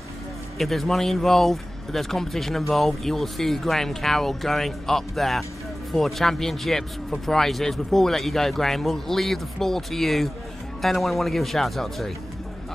If there's money involved, if there's competition involved, you will see Graham Carroll going up there for championships, for prizes. Before we let you go, Graham, we'll leave the floor to you. Anyone you want to give a shout out to?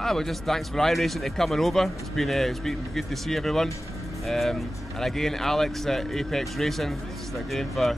Ah, well, just thanks for iRacing to coming over. It's been uh, it's been good to see everyone. Um, and again, Alex at Apex Racing, just again for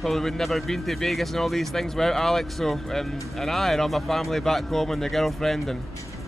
probably would never have been to Vegas and all these things without Alex. So um, and I and all my family back home and the girlfriend and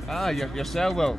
ah your, yourself, Will.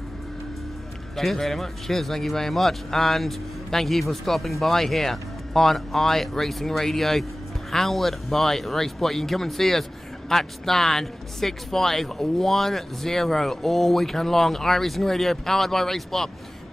Thank you Cheers. very much. Cheers, thank you very much. And thank you for stopping by here on iRacing Radio, powered by RaceSpot. You can come and see us at stand 6510 all weekend long. iRacing Radio, powered by RaceSpot.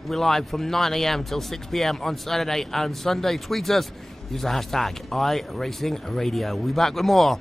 We're live from 9am till 6pm on Saturday and Sunday. Tweet us, use the hashtag iRacing Radio. We'll be back with more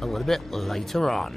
a little bit later on.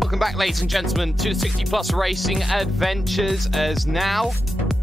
Welcome back, ladies and gentlemen, to the 60 Plus Racing Adventures. As now,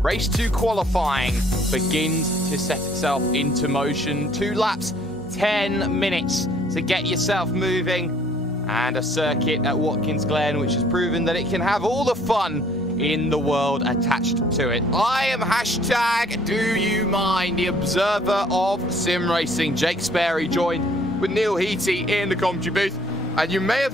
race two qualifying begins to set itself into motion. Two laps, 10 minutes to get yourself moving. And a circuit at Watkins Glen, which has proven that it can have all the fun in the world attached to it. I am hashtag do you mind the observer of sim racing. Jake Sperry joined with Neil Heaty in the commentary booth. And you may have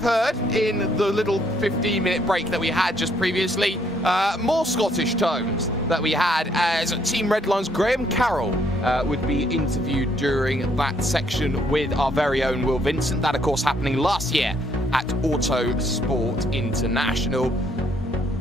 heard in the little 15 minute break that we had just previously, uh, more Scottish tones that we had as Team Redline's Graham Carroll uh, would be interviewed during that section with our very own Will Vincent. That, of course, happening last year at Autosport International.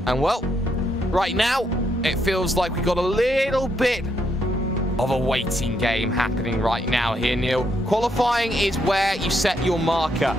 And well, right now, it feels like we've got a little bit of a waiting game happening right now here, Neil. Qualifying is where you set your marker.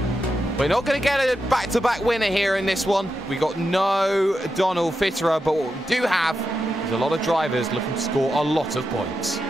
We're not going to get a back-to-back winner here in this one. We got no Donald Fitterer, but what we do have is a lot of drivers looking to score a lot of points.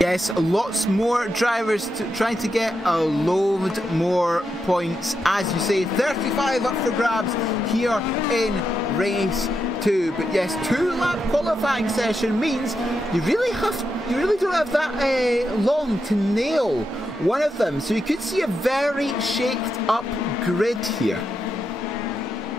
Yes, lots more drivers trying to get a load more points. As you say, 35 up for grabs here in race two. But yes, two lap qualifying session means you really have, you really don't have that uh, long to nail one of them. So you could see a very shaped up grid here.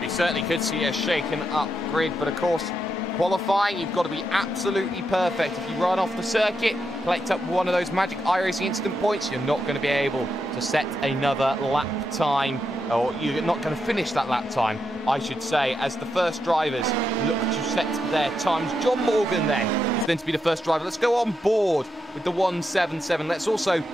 We certainly could see a shaken up grid, but of course, qualifying, you've got to be absolutely perfect. If you run off the circuit, collect up one of those magic iRacing incident points, you're not going to be able to set another lap time, or you're not going to finish that lap time, I should say, as the first drivers look to set their times. John Morgan then is going to be the first driver. Let's go on board with the 177. Let's also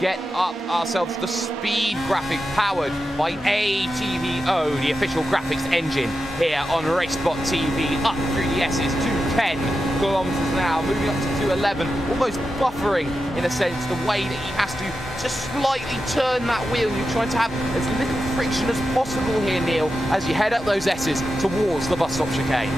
get up ourselves the speed graphic powered by ATVO, the official graphics engine here on RaceSpot TV, up through the S's to 10 kilometers an hour, moving up to 211, almost buffering in a sense the way that he has to just slightly turn that wheel. You're trying to have as little friction as possible here, Neil, as you head up those S's towards the bus stop chicane.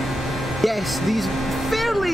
Yes, these fairly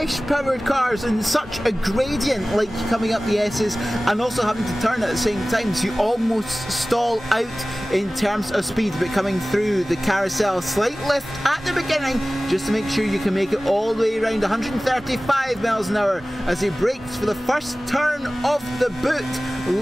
lowish powered cars in such a gradient like coming up the S's and also having to turn at the same time. So you almost stall out in terms of speed but coming through the carousel slight lift at the beginning just to make sure you can make it all the way around 135 miles an hour as he brakes for the first turn of the boot.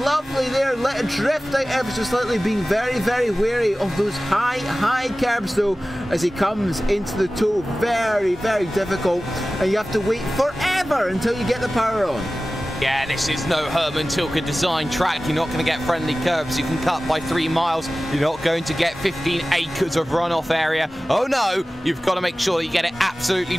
Lovely there let it drift out ever so slightly being very very wary of those high high curbs though as he comes into the toe very very difficult and you have to wait forever until you get the power on. Yeah, this is no Hermann Tilke design track. You're not going to get friendly curves. You can cut by three miles. You're not going to get 15 acres of runoff area. Oh no, you've got to make sure you get it absolutely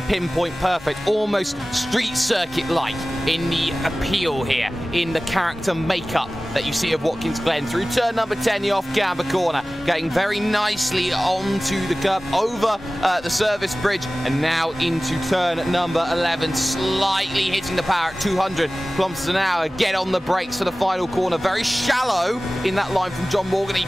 pinpoint perfect, almost street circuit-like in the appeal here, in the character makeup that you see of Watkins Glen through turn number 10, the off-camber corner, getting very nicely onto the curb, over uh, the service bridge, and now into turn number 11, slightly hitting the power at 200 kilometers an hour. Get on the brakes for the final corner. Very shallow in that line from John Morgan. He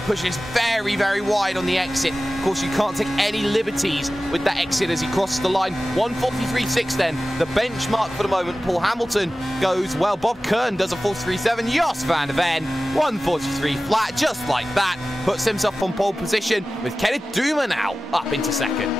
pushes very, very wide on the exit. Of course, you can't take any liberties with that exit as he crosses the line. 143.6 then, the benchmark for the moment. Paul Hamilton goes well. Bob Kern does a 43.7. Jos van der Ven, 143 flat, just like that. Puts himself on pole position with Kenneth Duma now up into second.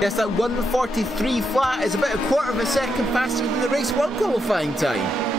Yes, that 143 flat is about a quarter of a second faster than the race one qualifying time.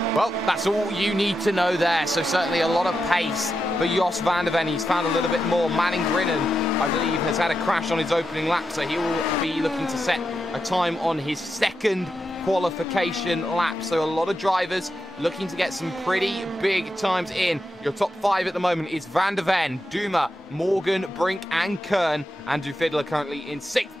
Well, that's all you need to know there. So certainly a lot of pace for Jos van der Ven. He's found a little bit more. Manning Grinnan, I believe, has had a crash on his opening lap, so he will be looking to set a time on his second qualification lap. So a lot of drivers looking to get some pretty big times in. Your top five at the moment is Van der Ven, Duma, Morgan, Brink, and Kern. Andrew Fiddler currently in sixth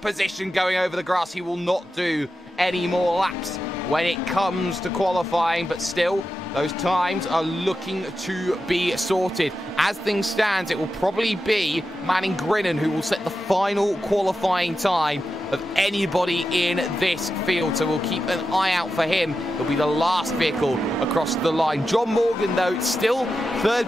position going over the grass. He will not do any more laps when it comes to qualifying, but still, those times are looking to be sorted. As things stand, it will probably be Manning Grinnan who will set the final qualifying time of anybody in this field. So we'll keep an eye out for him. He'll be the last vehicle across the line. John Morgan, though, still third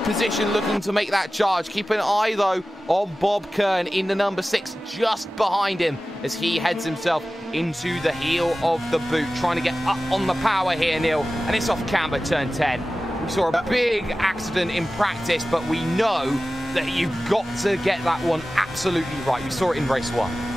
position looking to make that charge. Keep an eye, though, on Bob Kern in the number six, just behind him as he heads himself into the heel of the boot, trying to get up on the power here, Neil. And it's off camber, turn 10. We saw a big accident in practice, but we know that you've got to get that one absolutely right. We saw it in race one.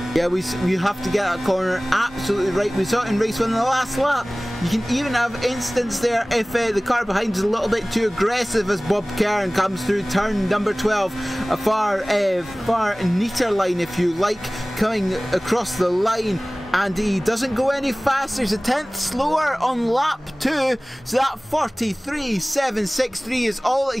Yeah, we, we have to get that corner absolutely right. We saw it in race one the last lap. You can even have instance there if uh, the car behind is a little bit too aggressive as Bob Kern comes through turn number 12. A far, uh, far neater line, if you like, coming across the line and he doesn't go any faster. He's a tenth slower on lap two, so that 43.763 is all that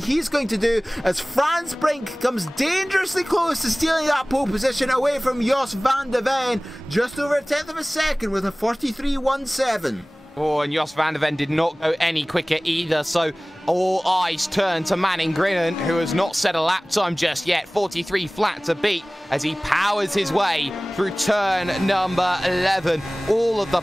he's going to do as Frans Brink comes dangerously close to stealing that pole position away from Jos van der Ven, just over a tenth of a second with a 43.17. Oh, and Jos van der Ven did not go any quicker either, so all eyes turn to Manning Grinnan, who has not set a lap time just yet. 43 flat to beat as he powers his way through turn number 11. All of the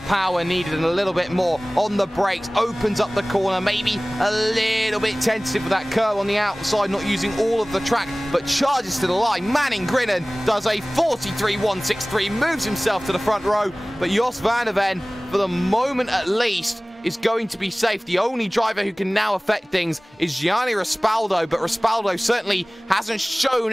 power needed and a little bit more on the brakes. Opens up the corner, maybe a little bit tentative with that curve on the outside, not using all of the track, but charges to the line. Manning Grinnan does a 43.163, moves himself to the front row, but Jos van der Ven for the moment at least, is going to be safe. The only driver who can now affect things is Gianni Rispaldo, but Rispaldo certainly hasn't shown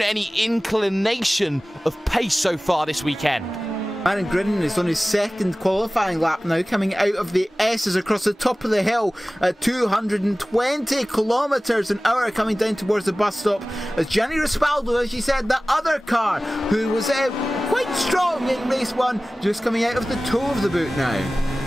any inclination of pace so far this weekend. Aaron Grinnan is on his second qualifying lap now, coming out of the S's across the top of the hill at 220 kilometres an hour, coming down towards the bus stop. As Gianni Rispaldo, as you said, the other car who was uh, quite strong in race one, just coming out of the toe of the boot now.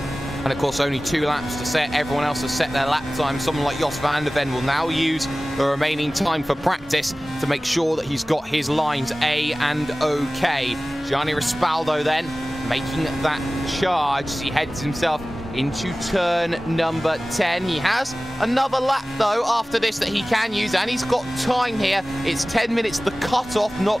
And of course, only two laps to set. Everyone else has set their lap time. Someone like Jos van der Ven will now use the remaining time for practice to make sure that he's got his lines A and OK. Gianni Rispaldo then making that charge he heads himself into turn number 10. He has another lap, though, after this that he can use, and he's got time here. It's 10 minutes, the cut-off, not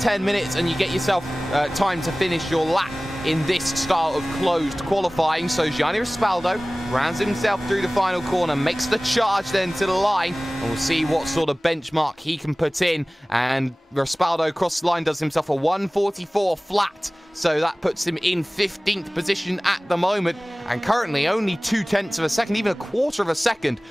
10 minutes, and you get yourself uh, time to finish your lap in this style of closed qualifying. So Gianni Rispaldo rounds himself through the final corner, makes the charge then to the line, and we'll see what sort of benchmark he can put in. And Rispaldo across the line does himself a 144 flat so that puts him in 15th position at the moment. And currently, only two tenths of a second, even a quarter of a second,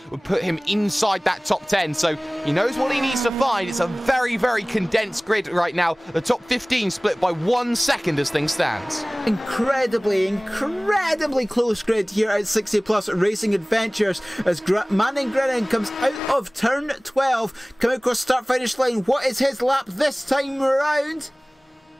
would put him inside that top 10. So he knows what he needs to find. It's a very, very condensed grid right now. The top 15 split by one second as things stand. Incredibly, incredibly close grid here at 60 Plus Racing Adventures as Gr- Manning Grinnan comes out of turn 12, coming across start finish line. What is his lap this time around?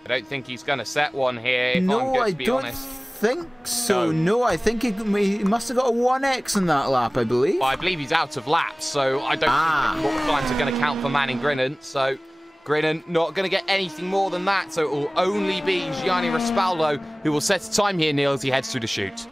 I don't think he's going to set one here, no, I be don't honest. think so. No. No. I think he, he must have got a 1x in that lap, I believe. I believe he's out of laps, so I don't Ah. think the times are going to count for Manning Grinnan. So Grinnan not going to get anything more than that. So it will only be Gianni Rispaldo who will set a time here, Neil, as he heads through the chute.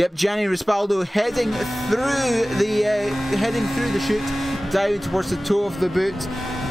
Yep, Gianni Rispaldo heading through the uh, heading through the chute down towards the toe of the boot.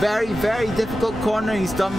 Very, very difficult corner. He's done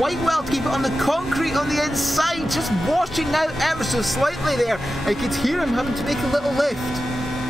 quite well to keep it on the concrete on the inside, just washing out ever so slightly there. I could hear him having to make a little lift.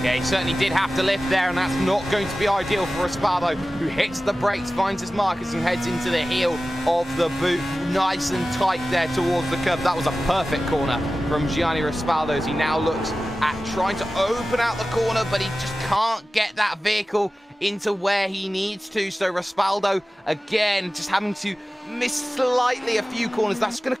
Yeah, he certainly did have to lift there, and that's not going to be ideal for Rispaldo, who hits the brakes, finds his markers, and heads into the heel of the boot. Nice and tight there towards the curb. That was a perfect corner from Gianni Rispaldo as he now looks at trying to open out the corner, but he just can't get that vehicle into where he needs to. So Rispaldo, again, just having to miss slightly a few corners. That's going to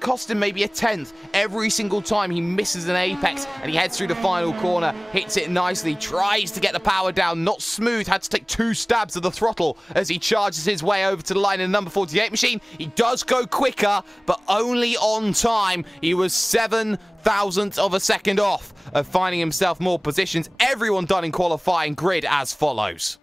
cost him maybe a tenth every single time he misses an apex and he heads through the final corner, hits it nicely, tries to get the power down, not smooth, had to take two stabs of the throttle as he charges his way over to the line in the number 48 machine. He does go quicker, but only on time. He was seven thousandths of a second off of finding himself more positions. Everyone done in qualifying grid as follows.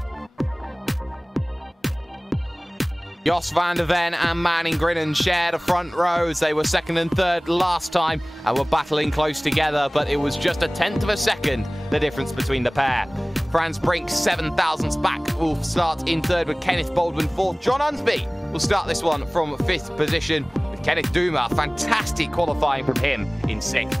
Jos van der Ven and Manning Grinnan share the front rows. They were second and third last time and were battling close together, but it was just a tenth of a second the difference between the pair. Franz Brink, 7 thousandths back, will start in third with Kenneth Baldwin fourth. John Unsby will start this one from fifth position with Kenneth Duma. Fantastic qualifying from him in sixth.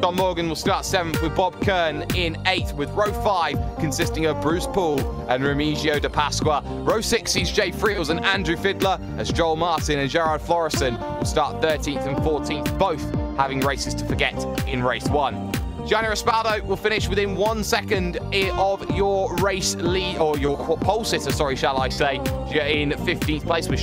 John Morgan will start seventh with Bob Kern in eighth, with row five consisting of Bruce Poole and Remigio de Pasqua. Row six sees Jay Friels and Andrew Fiddler as Joel Martin and Gerard Florison will start 13th and 14th, both having races to forget in race one. Gianni Rispaldo will finish within one second of your race lead, or your pole sitter, sorry, shall I say, in 15th place with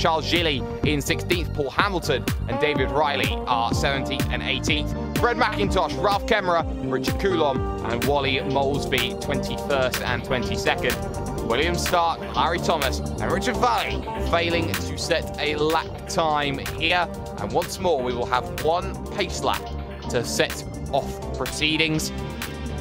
Charles Gilly in 16th. Paul Hamilton and David Riley are 17th and 18th. Fred McIntosh, Ralph Kemmerer, Richard Coulomb, and Wally Molesby, 21st and 22nd. William Stark, Larry Thomas, and Richard Valley failing to set a lap time here. And once more, we will have one pace lap to set off proceedings.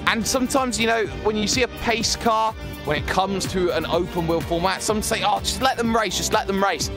And sometimes, you know, when you see a pace car, when it comes to an open wheel format, some say, oh, just let them race, just let them race.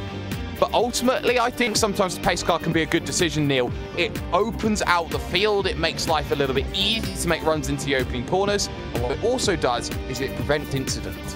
But ultimately, I think sometimes the pace car can be a good decision, Neil. It opens out the field, it makes life a little bit easy to make runs into the opening corners. And what it also does is it prevents incidents.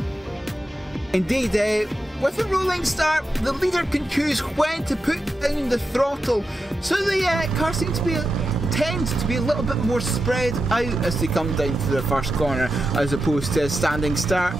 Indeed, uh, with a rolling start, the leader can choose when to put down the throttle. So the uh, car seems to be tends to be a little bit more spread out as they come down to the first corner as opposed to a standing start.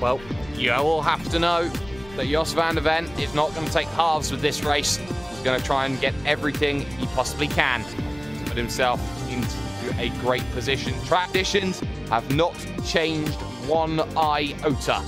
Well, you all have to know that Jos van der Ven is not going to take halves with this race. He's going to try and get everything he possibly can to put himself into a great position. Traditions have not changed one iota.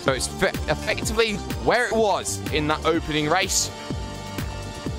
So it's effectively where it was in that opening race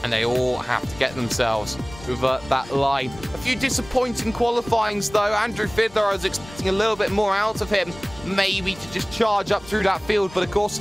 and they all have to get themselves over that line. A few disappointing qualifyings though. Andrew Fiddler, I was expecting a little bit more out of him, maybe to just charge up through that field, but of course,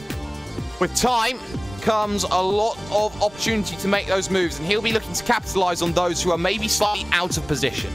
with time comes a lot of opportunity to make those moves, and he'll be looking to capitalise on those who are maybe slightly out of position.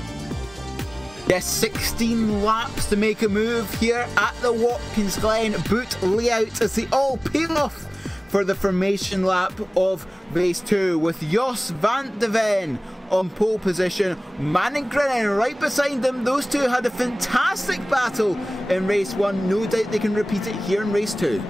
Yes, 16 laps to make a move here at the Watkins Glen boot layout as they all peel off for the formation lap of race 2 with Jos van der Ven on pole position, Manning Grinnan right beside them. Those two had a fantastic battle in race 1. No doubt they can repeat it here in race 2.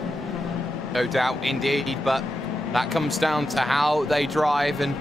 No doubt indeed, but that comes down to how they drive and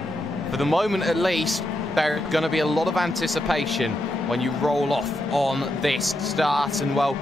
for the moment at least there's going to be a lot of anticipation when you roll off on this start and well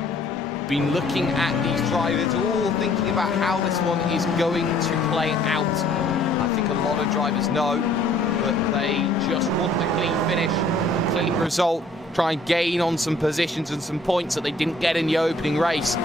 been looking at these drivers, all thinking about how this one is going to play out. I think a lot of drivers know that they just want the clean finish, clean result, try and gain on some positions and some points that they didn't get in the opening race.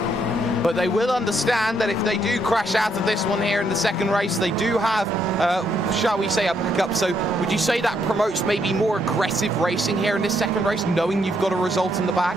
But they will understand that if they do crash out of this one here in the second race, they do have, uh, shall we say, a pickup. So would you say that promotes maybe more aggressive racing here in this second race, knowing you've got a result in the bag?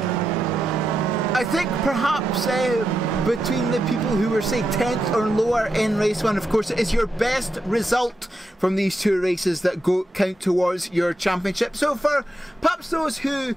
I think perhaps uh, between the people who were, say, 10th or lower in race one, of course, it is your best result from these two races that go count towards your championship. So for perhaps those who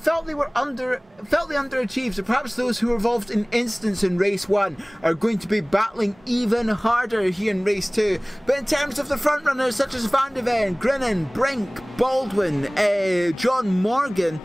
felt they were under felt they underachieved so perhaps those who were involved in instance in race one are going to be battling even harder here in race two but in terms of the front runners such as Van der Ven, Grinnan, Brink, Baldwin, uh, John Morgan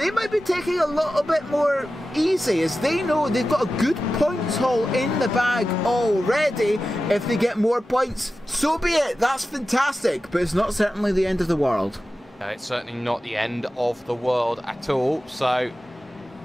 they might be taking a little bit more easy as they know they've got a good points haul in the bag already. If they get more points, so be it. That's fantastic, but it's not certainly the end of the world. No, it's certainly not the end of the world at all. So,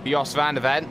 Jos van der Ven,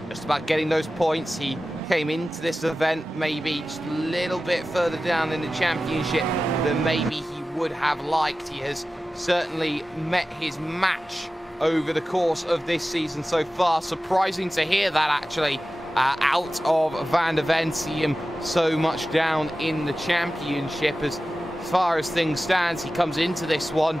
just about getting those points. He came into this event maybe just a little bit further down in the championship than maybe he would have liked. He has certainly met his match over the course of this season so far. Surprising to hear that actually uh, out of Van der Ven, see him so much down in the championship as far as things stands. He comes into this one,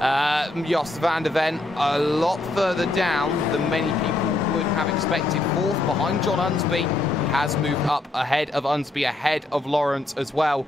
uh, Jos Van der Ven, a lot further down than many people would have expected. Fourth behind John Unsby. Has moved up ahead of Unsby, ahead of Lawrence as well.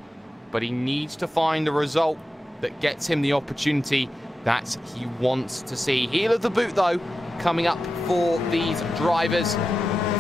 But he needs to find a result that gets him the opportunity that he wants to see. Heel of the boot, though, coming up for these drivers.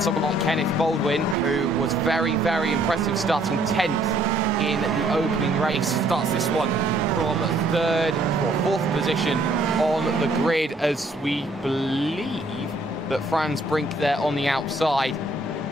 someone like Kenneth Baldwin, who was very, very impressive, starting 10th in the opening race, starts this one from third or fourth position on the grid as we believe that Franz Brink there on the outside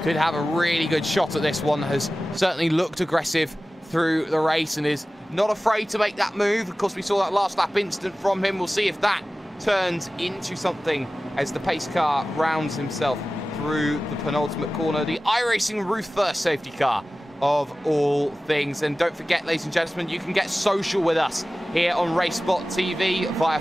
could have a really good shot at this one, has certainly looked aggressive through the race and is not afraid to make that move. Of course, we saw that last lap instant from him. We'll see if that turns into something as the pace car rounds himself through the penultimate corner. The iRacing Roof First safety car of all things. And don't forget, ladies and gentlemen, you can get social with us here on RaceSpot TV via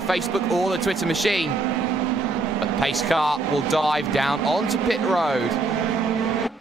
Facebook or the Twitter machine. But the pace car will dive down onto pit road.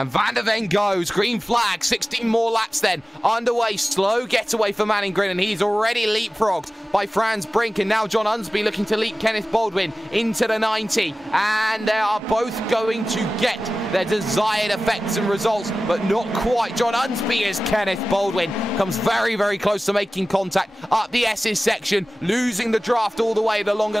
And Van der Ven goes. Green flag. 16 more laps then. Underway. Slow getaway for Manning Grin. And he's already leapfrogged by Franz Brink. And now John Unsby looking to leap Kenneth Baldwin into the 90. And they are both going to get their desired effects and results, but not quite. John Unsby as Kenneth Baldwin comes very, very close to making contact up the S's section, losing the draft all the way the longer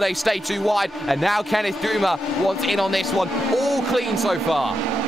they stay too wide. And now Kenneth Duma wants in on this one. All clean so far.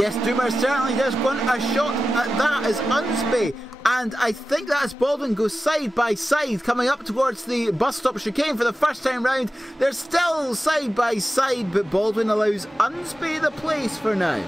Yes, Duma certainly does want a shot at that as Unsby. And I think that as Baldwin goes side by side, coming up towards the bus stop chicane for the first time round, they're still side by side, but Baldwin allows Unsby the place for now.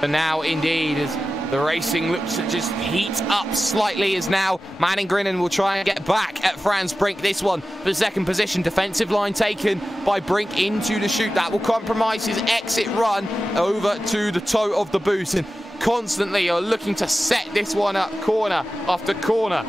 For now, indeed, as the racing looks to just heat up slightly as now Manning Grinnan will try and get back at Franz Brink. This one for second position. Defensive line taken by Brink into the chute. That will compromise his exit run over to the toe of the boost. And constantly are looking to set this one up corner after corner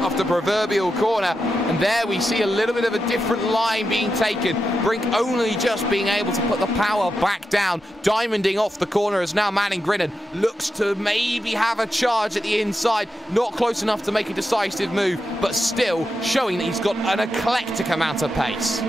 after proverbial corner. And there we see a little bit of a different line being taken. Brink only just being able to put the power back down. Diamonding off the corner as now Manning Grinnan looks to maybe have a charge at the inside. Not close enough to make a decisive move, but still showing that he's got an eclectic amount of pace.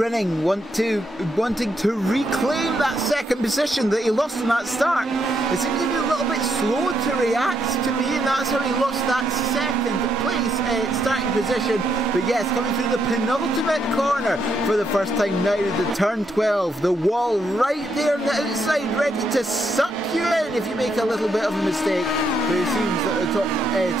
Grinnan want to wanting to reclaim that second position that he lost in that start. It seems to be a little bit slow to react to me, and that's how he lost that second place uh, starting position. But yes, coming through the penultimate corner for the first time now, the turn 12, the wall right there on the outside, ready to suck you in if you make a little bit of a mistake. But it seems that the top uh,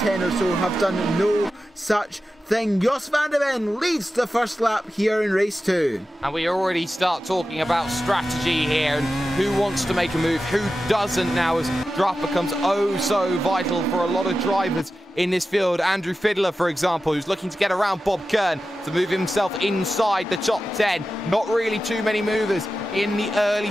10 or so have done no such thing. Jos van der Ven leads the first lap here in race two. And we already start talking about strategy here and who wants to make a move, who doesn't now as draft becomes oh so vital for a lot of drivers in this field. Andrew Fiddler, for example, who's looking to get around Bob Kern to move himself inside the top 10. Not really too many movers in the early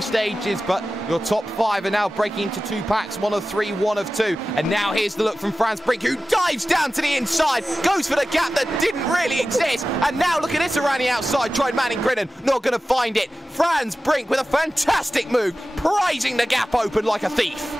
stages, but your top five are now breaking into two packs, one of three, one of two. And now here's the look from Franz Brink, who dives down to the inside, goes for the gap that didn't really exist. And now look at this around the outside, tried Manning Grinnan, not going to find it. Franz Brink with a fantastic move, prizing the gap open like a thief.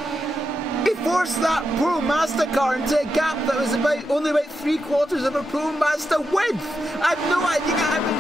He forced that Pro Mazda car into a gap that was about only about three quarters of a Pro Mazda width. I have no idea how he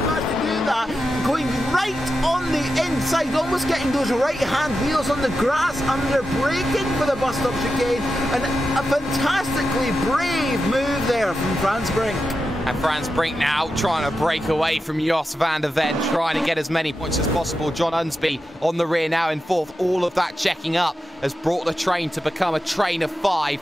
managed to do that. Going right on the inside, almost getting those right hand wheels on the grass under braking for the bus stop chicane. And a fantastically brave move there from Franz Brink. And Franz Brink now trying to break away from Jos van der Ven, trying to get as many points as possible. John Unsby on the rear now in fourth. All of that checking up has brought the train to become a train of five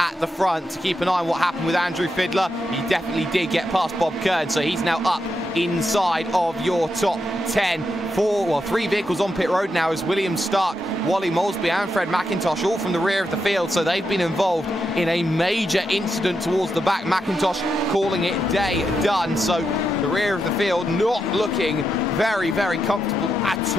at the front. To keep an eye on what happened with Andrew Fiddler, he definitely did get past Bob Kern, so he's now up inside of your top 10. Four, well, three vehicles on pit road now as William Stark, Wally Molesby, and Fred McIntosh all from the rear of the field. So they've been involved in a major incident towards the back. McIntosh calling it day done. So the rear of the field not looking very, very comfortable at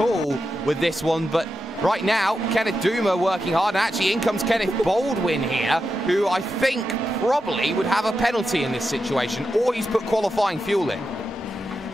all with this one. But right now, Kenneth Duma working hard. And actually, in comes Kenneth Baldwin here, who I think probably would have a penalty in this situation, or he's put qualifying fuel in. Um,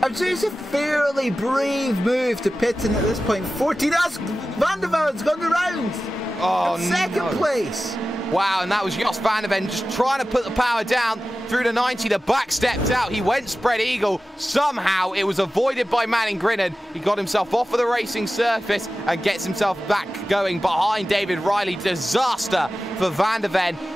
I'd say it's a fairly brave move to pit in at this point. 14, that's Van der Ven's gone the round. Oh, second no. place. Wow, and that was Jos van der Ven just trying to put the power down through the 90. The back stepped out. He went spread eagle. Somehow it was avoided by Manning Grinnan. He got himself off of the racing surface and gets himself back going behind David Riley. Disaster for van der Ven,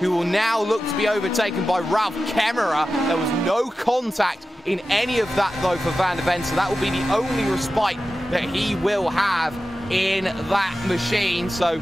who will now look to be overtaken by Ralph Kemmerer. There was no contact in any of that, though, for van der Ven, so that will be the only respite that he will have in that machine. So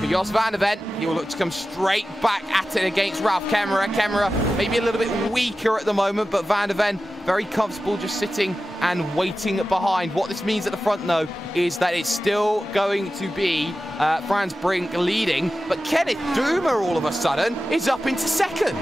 for Jos van der Ven, he will look to come straight back at it against Ralph Kemmerer. Kemmerer maybe a little bit weaker at the moment, but van der Ven very comfortable just sitting and waiting behind. What this means at the front, though, is that it's still going to be uh, Frans Brink leading, but Kenneth Duma all of a sudden is up into second.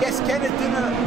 Yes, Kenneth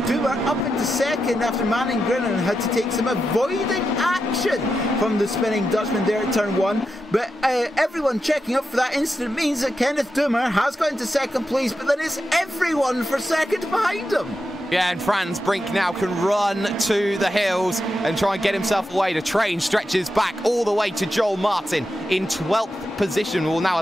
Duma up into second after Manning Grinnan had to take some avoiding action from the spinning Dutchman there at turn one. But uh, everyone checking up for that incident means that Kenneth Duma has got into second place, but then it's everyone for second behind him. Yeah, and Franz Brink now can run to the hills and try and get himself away. The train stretches back all the way to Joel Martin in 12th position, or now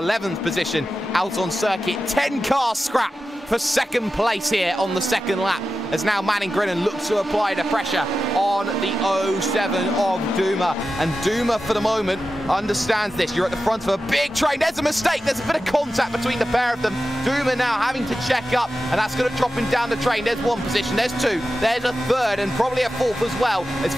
11th position out on circuit. 10 cars scrap for second place here on the second lap as now Manning Grinnan looks to apply the pressure on the 07 of Duma. And Duma, for the moment, understands this. You're at the front of a big train. There's a mistake. There's a bit of contact between the pair of them. Duma now having to check up, and that's going to drop him down the train. There's one position. There's two. There's a third, and probably a fourth as well, as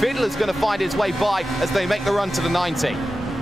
Fiddler's going to find his way by as they make the run to the 90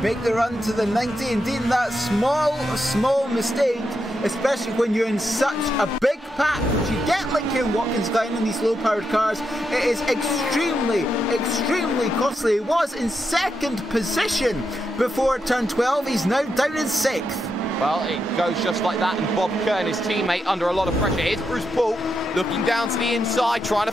make the run to the 90. Indeed, that small, small mistake, especially when you're in such a big pack, which you get like Kieran Watkins down in these low-powered cars, it is extremely, extremely costly. He was in second position before turn 12. He's now down in sixth. Well, it goes just like that, and Bob Kerr his teammate under a lot of pressure. Here's Bruce Poole looking down to the inside, trying to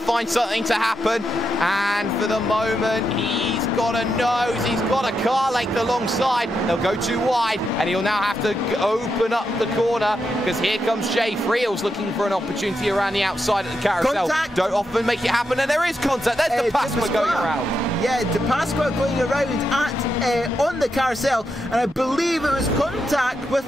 find something to happen. And for the moment, he's got a nose, he's got a car length alongside. They'll go too wide, and he'll now have to open up the corner because here comes Jay Friels looking for an opportunity around the outside of the carousel. Contact. Don't often make it happen, and there is contact. There's Uh, the Pasqua Pasqua. going around. Yeah, De Pasqua going around at uh, on the carousel, and I believe it was contact with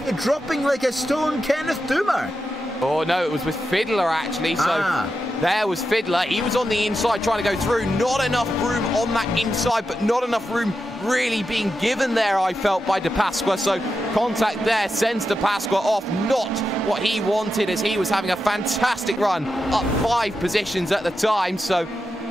dropping like a stone Kenneth Duma. Oh no, it was with Fiddler actually. So Ah. there was Fiddler. He was on the inside trying to go through. Not enough room on that inside, but not enough room really being given there, I felt, by De Pasqua. So contact there sends De Pasqua off. Not what he wanted as he was having a fantastic run, up five positions at the time. So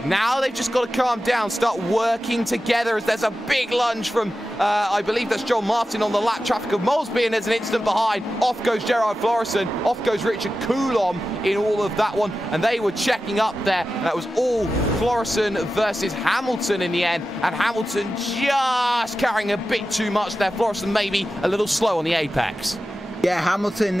now they've just got to calm down, start working together as there's a big lunge from, uh, I believe that's John Martin on the lap traffic of Molesby, and there's an instant behind. Off goes Gerard Florison, off goes Richard Coulomb in all of that one, and they were checking up there. That was all Florison versus Hamilton in the end, and Hamilton just carrying a bit too much there. Florison maybe a little slow on the apex. Yeah, Hamilton.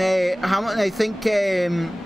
Uh, Hamilton, I think. Um,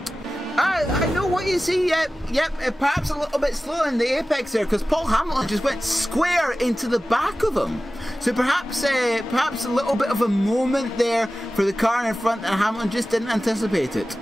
I, I know what you see. Yep, yep. Perhaps a little bit slow in the apex there because Paul Hamilton just went square into the back of him. So perhaps, uh, perhaps a little bit of a moment there for the car in front, and Hamilton just didn't anticipate it.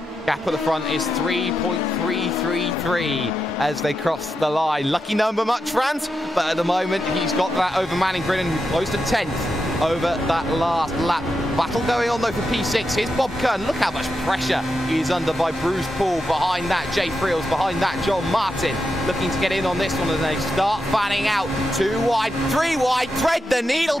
Gap at the front is 3.333 as they cross the line. Lucky number much, France, but at the moment he's got that over Manning Grinnan, who closed to 10th over that last lap. Battle going on though for P6. Here's Bob Kern. Look how much pressure is under by Bruce Poole. Behind that, Jay Friels. Behind that, John Martin. Looking to get in on this one and they start fanning out. Two wide, three wide, thread the needle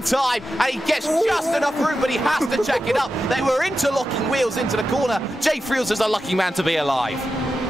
time. And he gets just enough room, but he has to check it up. They were interlocking wheels into the corner. Jay Friels is a lucky man to be alive.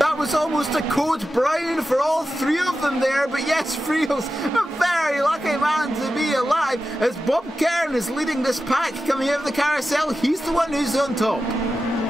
That was almost a code brown for all three of them there, but yes, Friels, a very lucky man to be alive as Bob Kern is leading this pack coming out of the carousel. He's the one who's on top.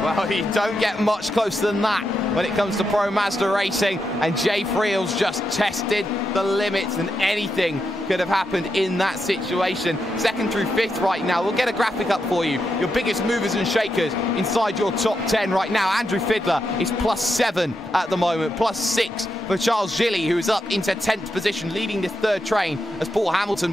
Well, you don't get much closer than that when it comes to Pro Mazda racing, and Jay Friels just tested the limits, and anything could have happened in that situation. Second through fifth right now. We'll get a graphic up for you. Your biggest movers and shakers inside your top 10 right now. Andrew Fiddler is plus seven at the moment, plus six for Charles Gilly, who is up into 10th position, leading this third train as Paul Hamilton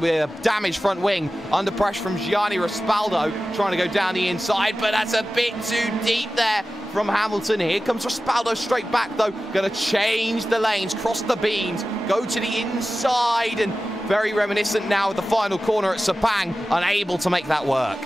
with a damaged front wing under pressure from Gianni Rispaldo trying to go down the inside, but that's a bit too deep there from Hamilton. Here comes Rispaldo straight back though. Going to change the lanes, cross the beams, go to the inside, and very reminiscent now of the final corner at Sepang, unable to make that work.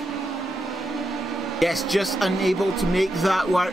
Yes, just unable to make that work.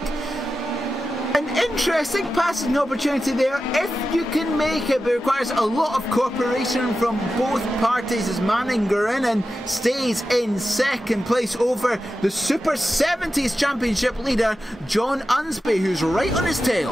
An interesting passing opportunity there if you can make it, but it requires a lot of cooperation from both parties as Manning Grinnan stays in second place over the Super 70s Championship leader John Unsby, who's right on his tail.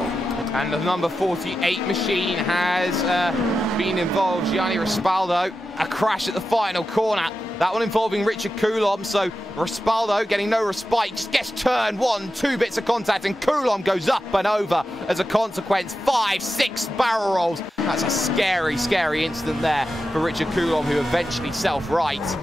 And the number 48 machine has uh, been involved. Gianni Rispaldo, a crash at the final corner. That one involving Richard Coulomb. So Rispaldo getting no respite, just gets turned one, two bits of contact, and Coulomb goes up and over as a consequence. Five, six barrel rolls. That's a scary, scary incident there for Richard Coulomb, who eventually self-rights.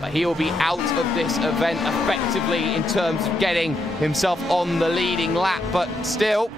But he'll be out of this event effectively in terms of getting himself on the leading lap. But still,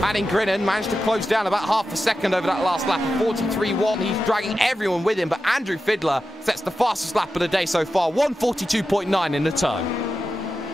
Manning Grinnan managed to close down about half a second over that last lap. 43.1. He's dragging everyone with him, but Andrew Fiddler sets the fastest lap of the day so far. 142.9 in the turn.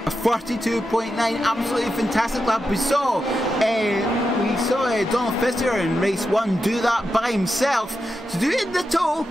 A 42.9, absolutely fantastic lap. We saw, uh, we saw uh, Donald Fisher in race one do that by himself. To do it in the tow,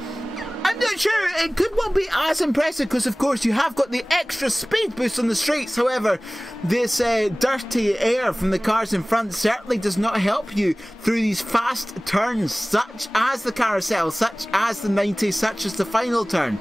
I'm not sure it could well be as impressive because, of course, you have got the extra speed boost on the straights. However, this uh, dirty air from the cars in front certainly does not help you through these fast turns, such as the carousel, such as the 90, such as the final turn.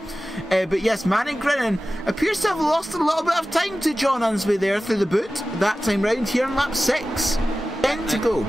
Uh, but yes, Manning Grinnan appears to have lost a little bit of time to John Unsby there through the boot that time round here in lap 6. 10 to go.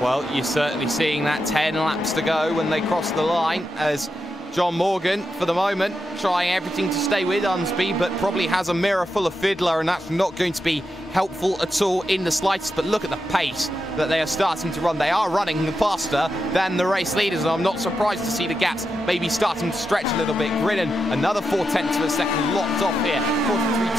Well, you're certainly seeing that 10 laps to go when they cross the line as John Morgan, for the moment, trying everything to stay with Unsby, but probably has a mirror full of Fidler, and that's not going to be helpful at all in the slightest. But look at the pace that they are starting to run. They are running faster than the race leaders, and I'm not surprised to see the gaps maybe starting to stretch a little bit. Grinnan, another four tenths of a second, locked off here.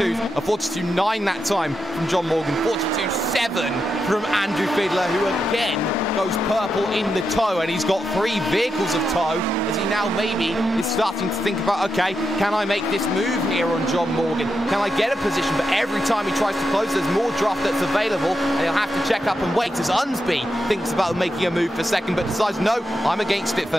43.2, a 42.9 that time from John Morgan. 42.7 from Andrew Fidler, who again goes purple in the tow, and he's got three vehicles of tow as he now maybe is starting to think about, okay, can I make this move here on John Morgan? Can I get a position? But every time he tries to close, there's more draft that's available, and he'll have to check up and wait as Unsby thinks about making a move for second, but decides, no, I'm against it for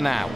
now.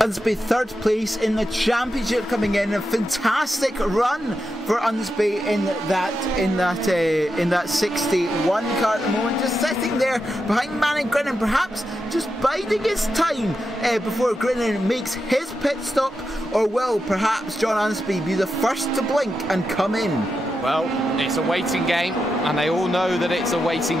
Unsby third place in the championship coming in. A fantastic run for Unsby in that in that uh, in that 61 car at the moment. Just sitting there behind Manning Grinnan perhaps just biding his time uh, before Grinnan makes his pit stop or will perhaps John Unsby be the first to blink and come in well, it's a waiting game, and they all know that it's a waiting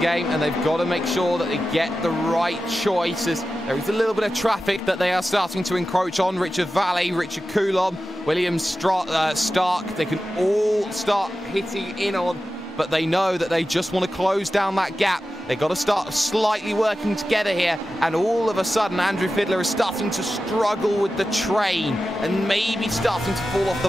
game, and they've got to make sure that they get the right choices. There is a little bit of traffic that they are starting to encroach on. Richard Valley, Richard Coulomb, William uh, Stark, they can all start hitting in on, but they know that they just want to close down that gap They've got to start slightly working together here, and all of a sudden, Andrew Fiddler is starting to struggle with the train and maybe starting to fall off the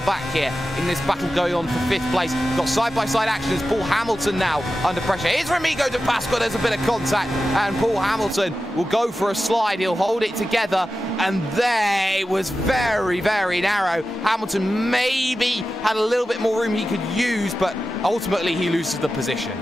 back here in this battle going on for fifth place. Got side-by-side action as Paul Hamilton now under pressure. Here's Remigio de Pasqua. There's a bit of contact, and Paul Hamilton will go for a slide. He'll hold it together, and there it was very, very narrow. Hamilton maybe had a little bit more room he could use, but ultimately he loses the position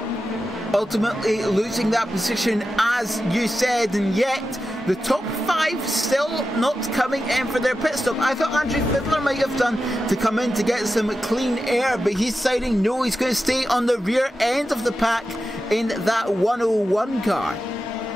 ultimately losing that position as you said and yet the top five still not coming in for their pit stop. I thought Andrew Fidler might have done to come in to get some clean air, but he's deciding no, he's going to stay on the rear end of the pack in that 101 car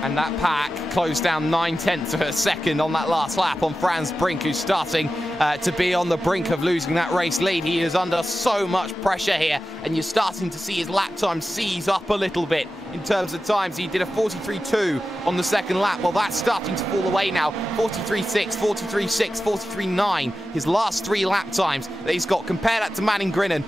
and that pack closed down nine tenths of a second on that last lap on Franz Brink, who's starting uh, to be on the brink of losing that race lead. He is under so much pressure here, and you're starting to see his lap time seize up a little bit in terms of times. He did a 43.2 on the second lap. Well, that's starting to fall away now. 43.6, 43.6, 43.9. His last three lap times that he's got. Compare that to Manning Grinnan.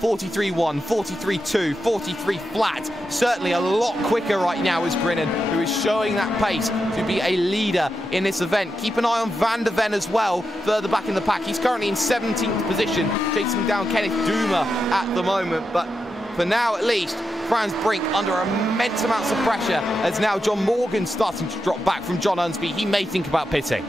43.1, 43.2, 43 flat. Certainly a lot quicker right now is Grinnan, who is showing that pace to be a leader in this event. Keep an eye on Van der Ven as well, further back in the pack. He's currently in 17th position, chasing down Kenneth Duma at the moment. But for now, at least, Frans Brink under immense amounts of pressure as now John Morgan starting to drop back from John Unsby. He may think about pitting.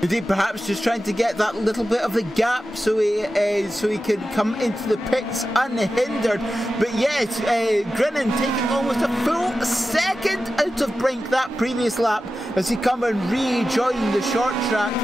Indeed, perhaps just trying to get that little bit of a gap so he uh, so he can come into the pits unhindered. But yes, uh, Grinnan taking almost a full second out of Brink that previous lap as he come and rejoin the short track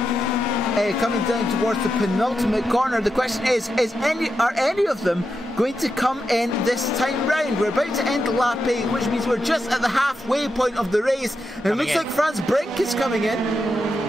uh, coming down towards the penultimate corner. The question is, is any are any of them going to come in this time round? We're about to end lap 8, which means we're just at the halfway point of the race. And it looks in. like Frans Brink is coming in.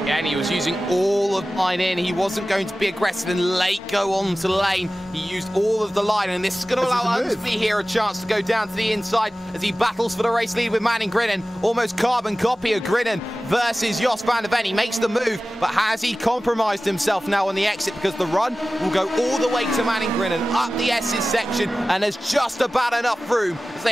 Yeah, and he was using all of line in. He wasn't going to be aggressive and late go on to lane. He used all of the line, and this is going to allow Unsby here a chance to go down to the inside as he battles for the race lead with Manning Grinnan. Almost carbon copy of Grinnan versus Jos van der Ven. He makes the move, but has he compromised himself now on the exit because the run will go all the way to Manning Grinnan up the S's section, and there's just about enough room as they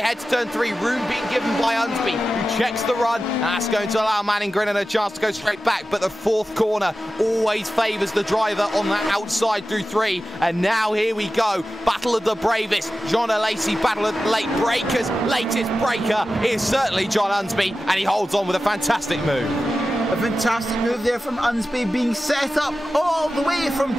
head to turn three. Room being given by Unsby, who checks the run, and that's going to allow Manning Grinnan a chance to go straight back, but the fourth corner always favours the driver on the outside through three. And now here we go. Battle of the bravest. John Lacey, battle of the late breakers. Latest breaker is certainly John Unsby, and he holds on with a fantastic move. A fantastic move there from Unsby being set up all the way from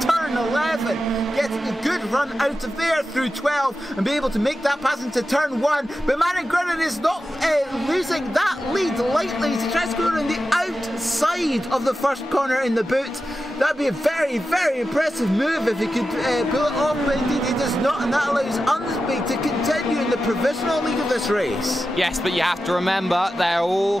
turn 11. Getting a good run out of there through 12 and be able to make that pass into turn 1. But Manning Grinnan is not uh, losing that lead lightly. He tries to go around the outside of the first corner in the boot. That'd be a very, very impressive move if he could uh, pull it off, but indeed he does not, and that allows Unsby to continue in the provisional lead of this race. Yes, but you have to remember they're all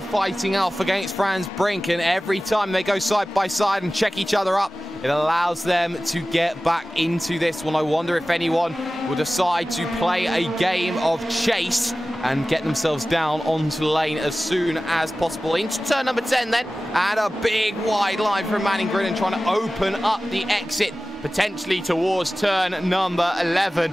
fighting off against Franz Brink, and every time they go side by side and check each other up, it allows them to get back into this one. I wonder if anyone will decide to play a game of chase and get themselves down onto the lane as soon as possible. Into turn number 10 then, and a big wide line from Manning Grinnan trying to open up the exit, potentially towards turn number 11.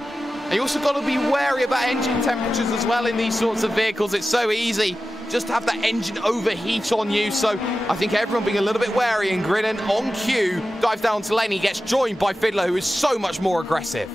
And you also got to be wary about engine temperatures as well in these sorts of vehicles. It's so easy just have that engine overheat on you. So I think everyone being a little bit wary and Grinnan on cue dives down to. He gets joined by Fiddler, who is so much more aggressive.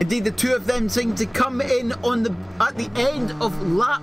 Indeed, the two of them seem to come in on the at the end of lap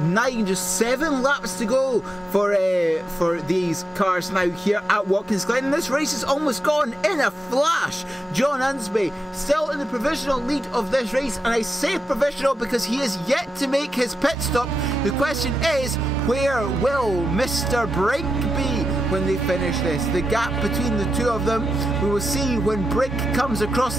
nine, just seven laps to go for uh, for these cars now here at Watkins Glen. And this race is almost gone in a flash. John Unsby still in the provisional lead of this race, and I say provisional because he is yet to make his pit stop. The question is, where will Mr. Brink be when they finish this? The gap between the two of them, we will see when Brink comes across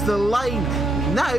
the line now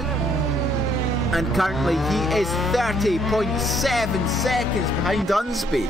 and currently he is 30.7 seconds behind Unsby.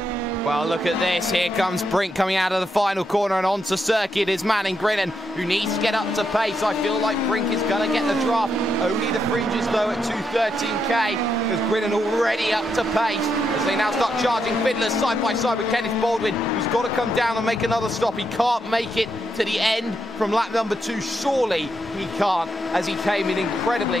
Well, look at this. Here comes Brink coming out of the final corner and onto circuit is Manning Grinnan, who needs to get up to pace. I feel like Brink is going to get the draft. Only the fringes, though, at 213k, because Grinnan already up to pace as they now start charging Fiddlers side by side with Kenneth Baldwin, who's got to come down and make another stop. He can't make it to the end from lap number two. Surely he can't, as he came in incredibly,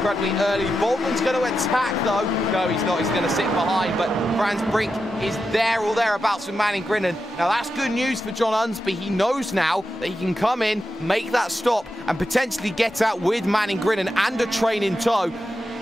incredibly early. Baldwin's going to attack, though. No, he's not. He's going to sit behind, but Frans Brink is there or thereabouts with Manning Grinnan. Now, that's good news for John Unsby. He knows now that he can come in, make that stop, and potentially get out with Manning Grinnan and a train in tow.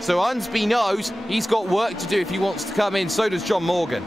So Unsby knows he's got work to do if he wants to come in. So does John Morgan.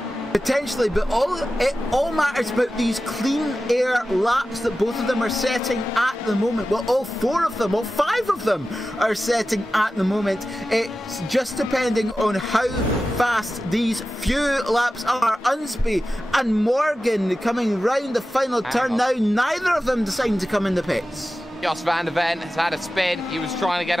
Potentially, but all it all matters about these clean air laps that both of them are setting at the moment. Well, all four of them, all five of them are setting at the moment. It's just depending on how fast these few laps are. Unsby and Morgan coming round the final turn now. Neither of them deciding to come in the pits. Jos van der Ven has had a spin. He was trying to get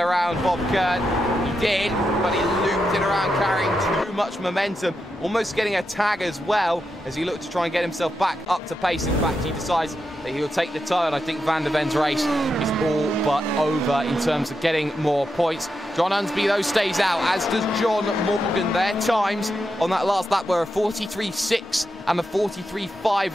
around Bob Kern. He did, but he looped it around carrying too much momentum, almost getting a tag as well as he looked to try and get himself back up to pace. In fact, he decides that he'll take the toe, and I think Van der Ven's race is all but over in terms of getting more points. John Unsby, though, stays out, as does John Morgan. Their times on that last lap were a 43.6 and a 43.5,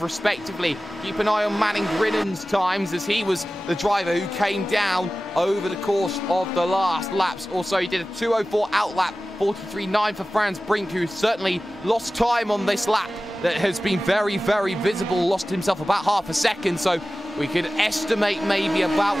respectively. Keep an eye on Manning Grinnan's times, as he was the driver who came down over the course of the last laps. Also, he did a 204 out lap, 43.9 for Franz Brink, who certainly lost time on this lap that has been very, very visible, lost himself about half a second, so we could estimate maybe about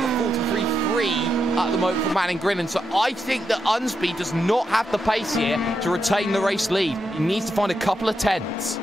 43.3 at the moment for Manning Grinnan. So I think that Unsby does not have the pace here to retain the race lead. He needs to find a couple of tenths.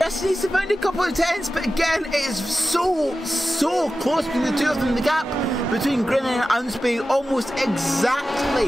Yes, he needs to find a couple of tenths, but again, it is so, so close between the two of them. The gap between Grinnan and Unsby almost exactly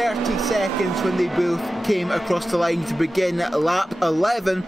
30 seconds when they both came across the line to begin lap 11.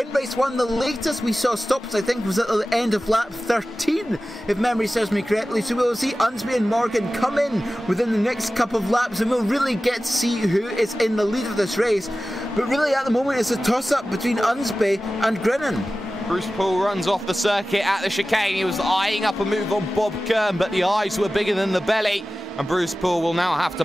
In race one, the latest we saw stops, I think, was at the end of lap 13, if memory serves me correctly. So we'll see Unsby and Morgan come in within the next couple of laps, and we'll really get to see who is in the lead of this race. But really, at the moment, it's a toss up between Unsby and Grinnan. Bruce Poole runs off the circuit at the chicane. He was eyeing up a move on Bob Kern, but the eyes were bigger than the belly. And Bruce Poole will now have to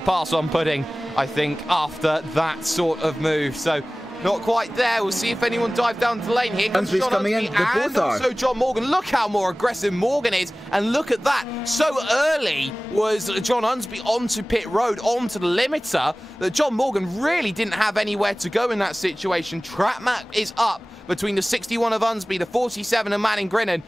pass on pudding, I think, after that sort of move. So not quite there. We'll see if anyone dives down the lane. Here comes John coming in. And also John Morgan. Look how more aggressive Morgan is. And look at that. So early was John Unsby onto pit road, onto the limiter, that John Morgan really didn't have anywhere to go in that situation. Trap map is up between the 61 of Unsby, the 47 of Manning Grinnan,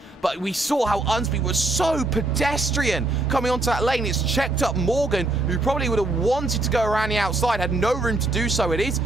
but we saw how Unsby was so pedestrian coming onto that lane. It's checked up Morgan, who probably would have wanted to go around the outside, had no room to do so. It is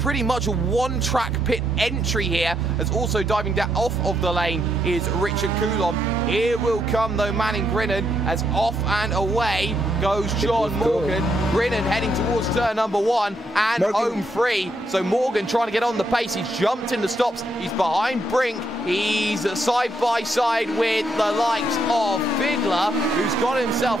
pretty much a one-track pit entry here as also diving down off of the lane is Richard Coulomb. Here will come though Manning Grinnan as off and away goes John Morgan. Grinnan heading towards turn number one and Morgan. home free. So Morgan trying to get on the pace. He's jumped in the stops. He's behind Brink. He's side by side with the likes of Fiddler, who's got himself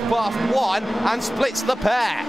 past one and splits the pair.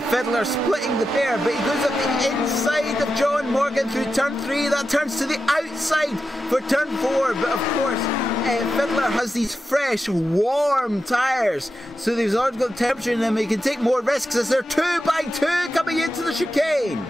Fiddler splitting the pair, but he goes up the inside of John Morgan through turn three. That turns to the outside for turn four. But of course, uh, Fiddler has these fresh, warm tyres. So they've already got temperature in them. He can take more risks as they're two by two coming into the chicane.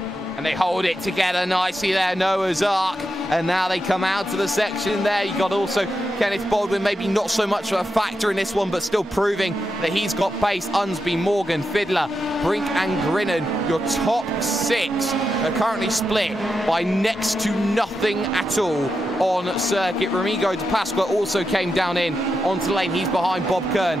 And they hold it together nicely there, Noah's Ark. And now they come out to the section there. You got also Kenneth Baldwin, maybe not so much of a factor in this one, but still proving that he's got pace. Unsby, Morgan, Fiddler, Brink, and Grinnan. Your top six are currently split by next to nothing at all on circuit. Remigio de Pasqua also came down in onto the lane. He's behind Bob Kern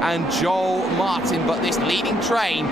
and Joel Martin. But this leading train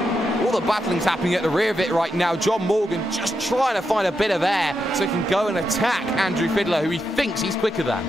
all the battling's happening at the rear of it right now. John Morgan just trying to find a bit of air so he can go and attack Andrew Fiddler, who he thinks he's quicker than.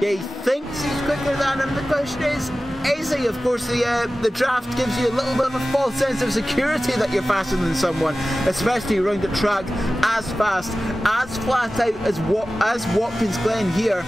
He thinks he's quicker than him. The question is, is he? Of course, the uh, the draft gives you a little bit of a false sense of security that you're faster than someone, especially around the track as fast, as flat out as what as Watkins Glen here.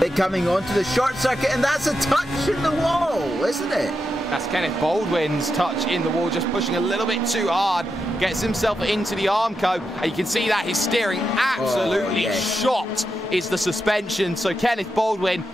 But coming onto the short circuit, and that's a touch in the wall, isn't it? That's Kenneth Baldwin's touch in the wall, just pushing a little bit too hard. Gets himself into the Armco, and you can see that his steering absolutely Oh, yes. shot is the suspension. So Kenneth Baldwin,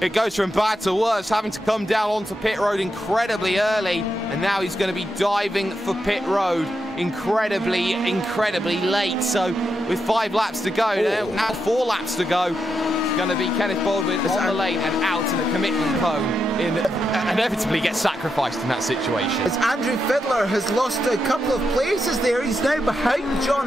it goes from bad to worse, having to come down onto pit road incredibly early, and now he's going to be diving for pit road incredibly, incredibly late. So with five laps to go, now, oh. now four laps to go, it's going to be Kenneth Baldwin on the lane and out in the commitment cone. In, uh, inevitably gets sacrificed in that situation. As Andrew Fiddler has lost a couple of places there, he's now behind John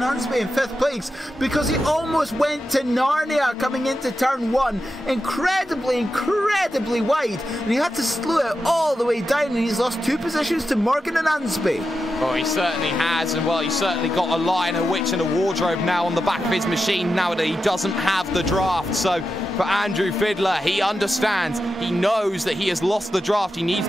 Unsby in fifth place because he almost went to Narnia coming into turn one, incredibly, incredibly wide, and he had to slow it all the way down, and he's lost two positions to Morgan and Unsby. Well, he certainly has, and well, he's certainly got a line, a witch, and a wardrobe now on the back of his machine now that he doesn't have the draft. So for Andrew Fiddler, he understands, he knows that he has lost the draft. He needs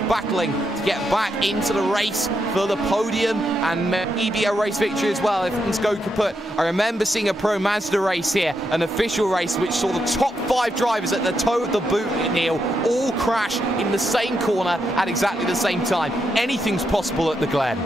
battling to get back into the race for the podium and maybe a race victory as well if things go kaput. I remember seeing a Pro Mazda race here, an official race which saw the top five drivers at the toe of the boot, Neil, all crash in the same corner at exactly the same time. Anything's possible at the Glen.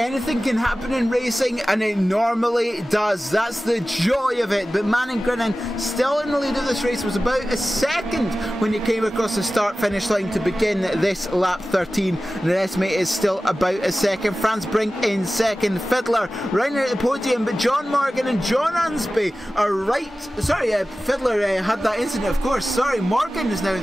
Anything can happen in racing, and it normally does. That's the joy of it. But Manning Grinnan, still in the lead of this race, was about a second when he came across the start finish line to begin this lap 13. And the estimate is still about a second. Franz Brink in second. Fiddler rounding out the podium, but John Morgan and John Unsby are right. Sorry, uh, Fiddler uh, had that incident, of course. Sorry, Morgan is now in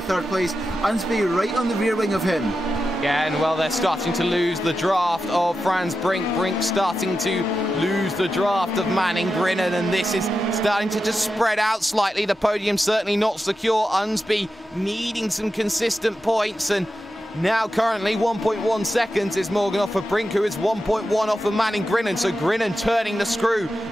third place. Unsby right on the rear wing of him. Yeah, and well, they're starting to lose the draft of Franz Brink. Brink starting to lose the draft of Manning Grinnan, and this is starting to just spread out slightly. The podium certainly not secure. Unsby needing some consistent points, and now currently 1.1 seconds is Morgan off of Brink, who is 1.1 off of Manning Grinnan. So Grinnan turning the screw,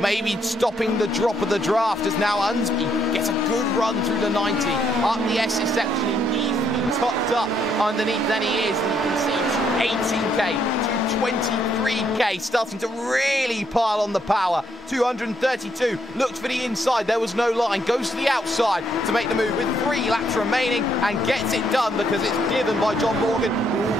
maybe stopping the drop of the draft, as now Unsby gets a good run through the 90 up the SS section. He needs to be topped up underneath than he is. And you can see 18k to 23k starting to really pile on the power. 232 looked for the inside. There was no line. Goes to the outside to make the move with three laps remaining and gets it done because it's given by John Morgan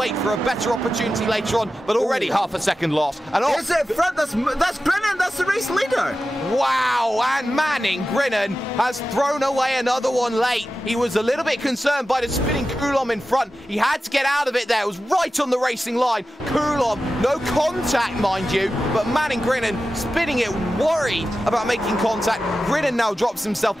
wait for a better opportunity later on, but already Ooh. half a second lost. And off. Is it front? That's, that's Grinnan, that's the race leader. Wow, and Manning Grinnan has thrown away another one late. He was a little bit concerned by the spinning Coulomb in front. He had to get out of it there. It was right on the racing line. Coulomb, no contact, mind you, but Manning Grinnan spinning it, worried about making contact. Grinnan now drops himself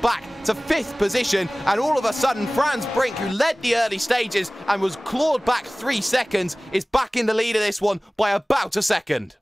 back to fifth position, and all of a sudden, Franz Brink, who led the early stages and was clawed back three seconds, is back in the lead of this one by about a second.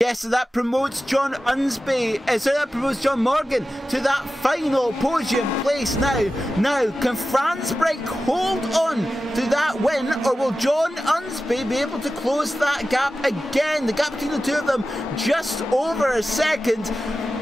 Yes, so that promotes John Unsby, uh, so that promotes John Morgan to that final podium place now. Now, can Franz Brink hold on to that win, or will John Unsby be able to close that gap again? The gap between the two of them just over a second.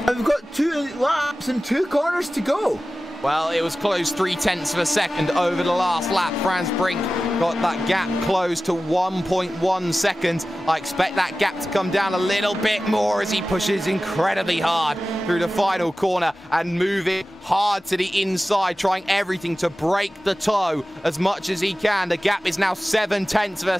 We've got two laps and two corners to go. Well, it was closed three tenths of a second over the last lap. Franz Brink got that gap closed to 1.1 seconds. I expect that gap to come down a little bit more as he pushes incredibly hard through the final corner and moving hard to the inside, trying everything to break the toe as much as he can. The gap is now seven tenths of a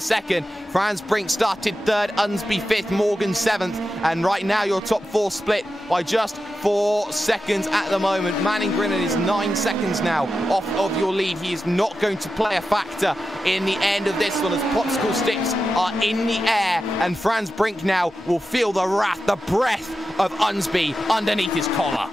second. Franz Brink started third, Unsby fifth, Morgan seventh, and right now your top four split by just four seconds at the moment. Manning Grinnan is nine seconds now off of your lead. He is not going to play a factor in the end of this one as popsicle sticks are in the air and Franz Brink now will feel the wrath, the breath of Unsby underneath his collar.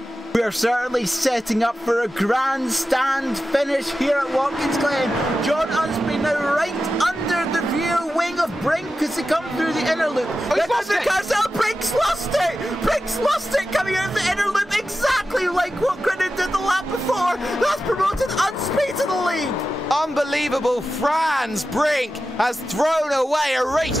We are certainly setting up for a grandstand finish here at Watkins Glen. John Unsby now right under the rear wing of Brink as he through the inner loop. Oh, he's lost it. Carousel. Brink's lost it. Brink's lost it coming out of the inner loop exactly like what Grinnan did the lap before. That's promoted Unsby to the lead. Unbelievable. Franz Brink has thrown away a race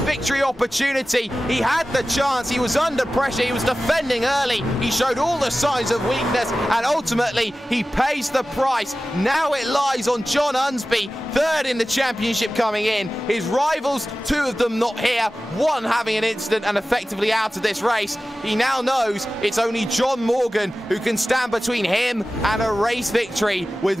victory opportunity. He had the chance. He was under pressure. He was defending early. He showed all the signs of weakness and ultimately he pays the price. Now it lies on John Unsby, third in the championship coming in. His rivals, two of them not here, one having an incident and effectively out of this race. He now knows it's only John Morgan who can stand between him and a race victory with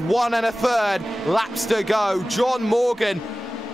one and a third laps to go. John Morgan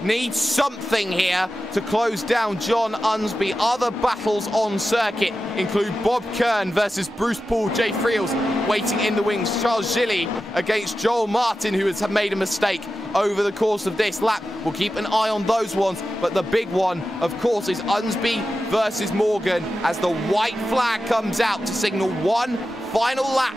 needs something here to close down John Unsby. Other battles on circuit include Bob Kern versus Bruce Paul, Jay Friels waiting in the wings, Charles Gilly against Joel Martin, who has made a mistake over the course of this lap. We'll keep an eye on those ones, but the big one, of course, is Unsby versus Morgan as the white flag comes out to signal one final lap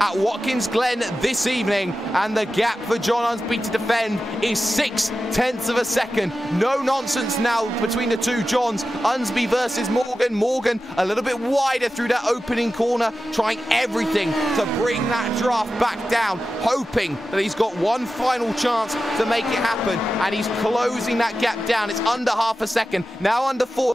at Watkins Glen this evening, and the gap for John Unsby to defend is six tenths of a second. No nonsense now between the two Johns. Unsby versus Morgan. Morgan a little bit wider through that opening corner, trying everything to bring that draft back down, hoping that he's got one final chance to make it happen, and he's closing that gap down. It's under half a second, now under four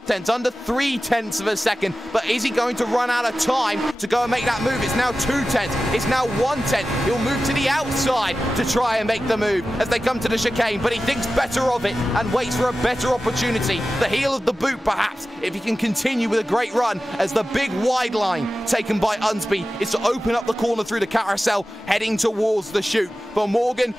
tenths, under three tenths of a second, but is he going to run out of time to go and make that move? It's now two tenths. It's now one tenth. He'll move to the outside to try and make the move as they come to the chicane, but he thinks better of it and waits for a better opportunity. The heel of the boot, perhaps, if he can continue with a great run as the big wide line taken by Unsby is to open up the corner through the carousel, heading towards the chute. But Morgan,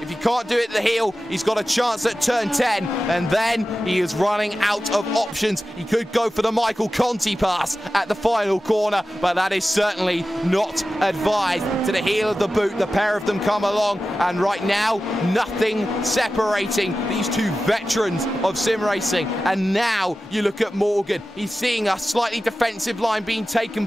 if he can't do it at the heel, he's got a chance at turn 10, and then he is running out of options. He could go for the Michael Conti pass at the final corner, but that is certainly not advised to the heel of the boot. The pair of them come along, and right now, nothing separating these two veterans of sim racing. And now you look at Morgan. He's seeing a slightly defensive line being taken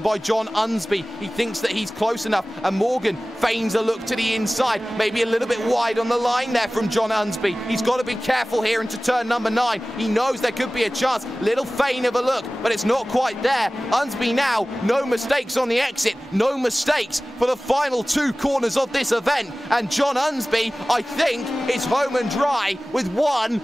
by John Unsby. He thinks that he's close enough, and Morgan feigns a look to the inside, maybe a little bit wide on the line there from John Unsby. He's got to be careful here into turn number nine. He knows there could be a chance. Little feign of a look, but it's not quite there. Unsby now, no mistakes on the exit, no mistakes for the final two corners of this event. And John Unsby, I think, is home and dry with one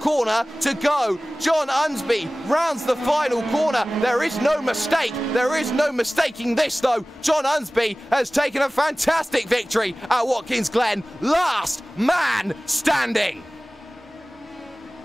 corner to go. John Unsby rounds the final corner. There is no mistake. There is no mistaking this, though. John Unsby has taken a fantastic victory at Watkins Glen. Last man standing.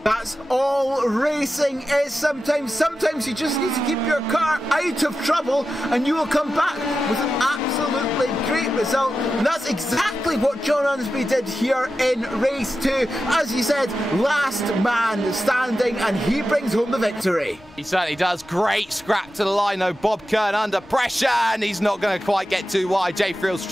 That's all racing is sometimes. Sometimes you just need to keep your car out of trouble and you will come back with an absolutely great result. And that's exactly what John Unsby did here in race two. As you said, last man standing and he brings home the victory. He certainly does. Great scrap to the line though. Bob Kern under pressure and he's not going to quite get too wide. Jay Friel's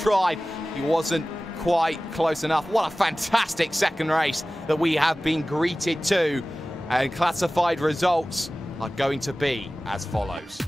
tried. He wasn't quite close enough. What a fantastic second race that we have been greeted to. And classified results are going to be as follows.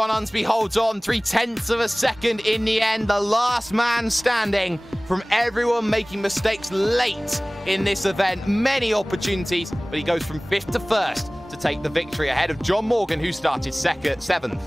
John Unsby holds on three tenths of a second in the end. The last man standing from everyone making mistakes late in this event. Many opportunities, but he goes from fifth to first to take the victory ahead of John Morgan, who started second, seventh.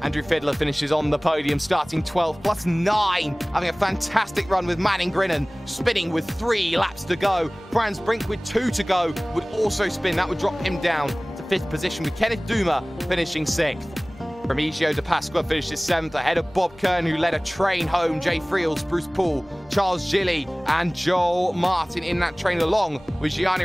Andrew Fiddler finishes on the podium, starting 12 plus 9, having a fantastic run with Manning Grinnan, spinning with three laps to go. Frans Brink with two to go would also spin. That would drop him down to fifth position, with Kenneth Duma finishing sixth. Remigio de Pasqua finishes seventh ahead of Bob Kern, who led a train home. Jay Friels, Bruce Poole, Charles Gilly, and Joel Martin in that train, along with Gianni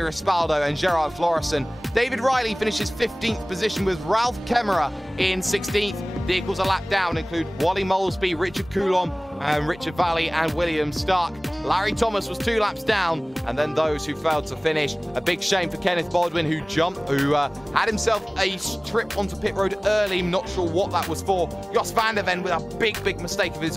Rispaldo and Gerard Florison. David Riley finishes 15th position with Ralph Kemmerer in 16th. Vehicles a lap down include Wally Molesby, Richard Coulomb, and Richard Valley and William Stark. Larry Thomas was two laps down, and then those who failed to finish. A big shame for Kenneth Baldwin, who jumped, who uh, had himself a trip onto pit road early. Not sure what that was for. Jos van der Ven with a big, big mistake of his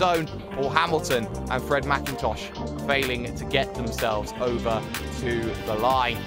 own. Or Hamilton and Fred McIntosh failing to get themselves over to the line.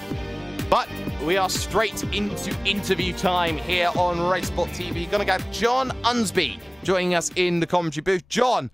But we are straight into interview time here on RaceSpot TV. Gonna get John Unsby joining us in the commentary booth. John,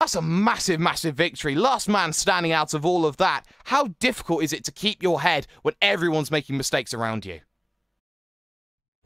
that's a massive, massive victory. Last man standing out of all of that. How difficult is it to keep your head when everyone's making mistakes around you?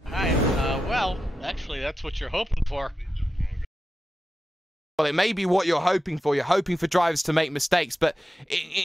Hi. Uh, well, actually, that's what you're hoping for. Well, it may be what you're hoping for. You're hoping for drivers to make mistakes, but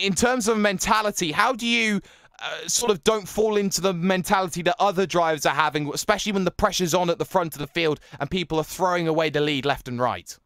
in, terms of mentality, how do you uh, sort of don't fall into the mentality that other drivers are having, especially when the pressure's on at the front of the field and people are throwing away the lead left and right?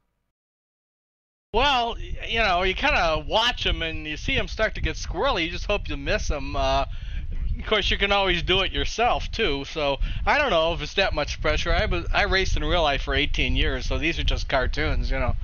Well, you know, you kind of watch them and you see them start to get squirrely. You just hope you miss them. Uh, of course, you can always do it yourself too. So I don't know if it's that much pressure. I was I raced in real life for 18 years, so these are just cartoons, you know.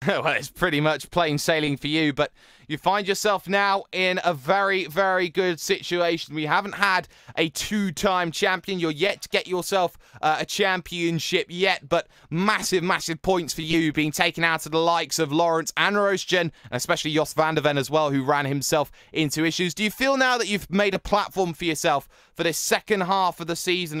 well, it's pretty much plain sailing for you, but you find yourself now in a very, very good situation. We haven't had a two time champion. You're yet to get yourself uh, a championship yet, but massive, massive points for you being taken out of the likes of Lawrence and Roosjen, and especially Jos van der Ven as well, who ran himself into issues. Do you feel now that you've made a platform for yourself for this second half of the season,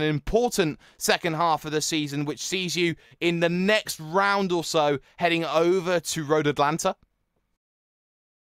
an important second half of the season, which sees you in the next round or so heading over to Road Atlanta?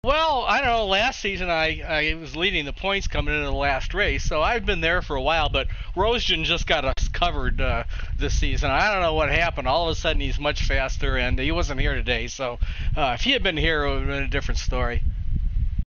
Well, I don't know. Last season, I, I was leading the points coming into the last race, so I've been there for a while. But Roosjen just got us covered uh, this season. I don't know what happened. All of a sudden, he's much faster, and he wasn't here today. So uh, if he had been here, it would have been a different story.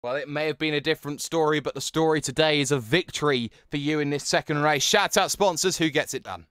Well, it may have been a different story, but the story today is a victory for you in this second race. Shout out sponsors. Who gets it done?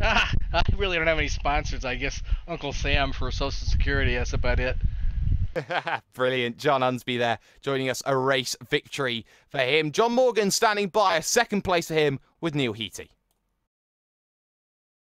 Ah, I really don't have any sponsors. I guess Uncle Sam for Social Security. That's about it. Brilliant. John Unsby there joining us. A race victory for him. John Morgan standing by a second place for him with Neil Heatley.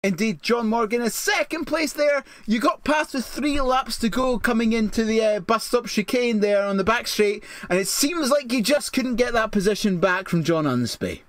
Indeed, John Morgan is second place there. You got past with three laps to go coming into the uh, bus stop chicane there on the back straight, and it seems like you just couldn't get that position back from John Unsby.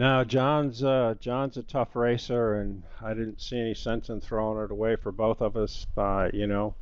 No, John's uh, John's a tough racer, and I didn't see any sense in throwing it away for both of us. Uh, you know,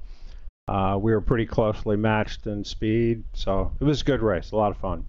uh, we were pretty closely matched in speed, so it was a good race, a lot of fun.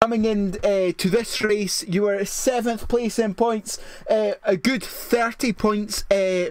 Coming in uh, to this race, you were seventh place in points, uh, a good 30 points uh,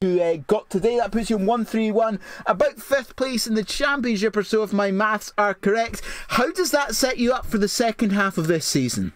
you uh, got today. That puts you in 131, about fifth place in the championship or so, if my maths are correct. How does that set you up for the second half of this season?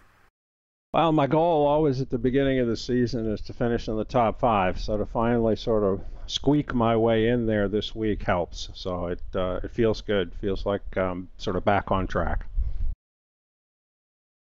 Well, my goal always at the beginning of the season is to finish in the top five. So to finally sort of squeak my way in there this week helps. So it uh, it feels good. Feels like um, sort of back on track.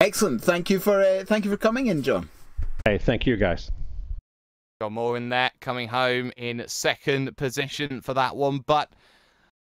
Excellent. Thank you for uh, thank you for coming in, John. Hey, thank you guys. Got more in there. Coming home in second position for that one. But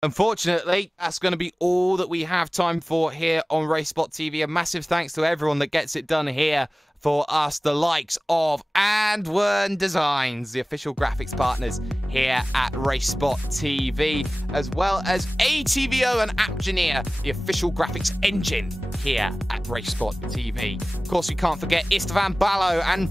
Unfortunately, that's going to be all that we have time for here on RaceSpot TV. A massive thanks to everyone that gets it done here for us, the likes of Andwern Designs, the official graphics partners here at RaceSpot TV, as well as ATVO and Appgineer, the official graphics engine here at RaceSpot TV. Of course, we can't forget Istvan Ballo and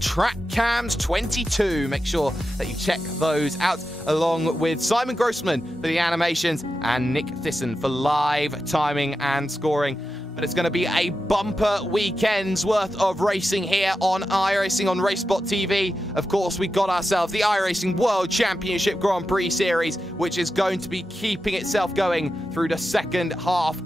TrackCams 22. Make sure that you check those out, along with Simon Grossman for the animations and Nick Thyssen for live timing and scoring but it's going to be a bumper weekend's worth of racing here on iRacing on RaceSpot TV. Of course, we got ourselves the iRacing World Championship Grand Prix Series, which is going to be keeping itself going through the second half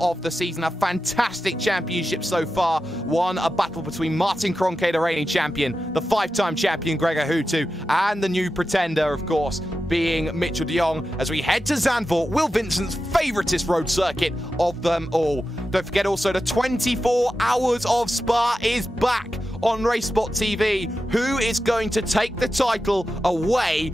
of the season. A fantastic championship so far. One, a battle between Martin Kroenke, the reigning champion, the five-time champion Greger Huttu, and the new pretender, of course, being Mitchell de Jong as we head to Zandvoort, Will Vincent's favoritist road circuit of them all. Don't forget also the 24 Hours of Spa is back on RaceSpot TV. Who is going to take the title away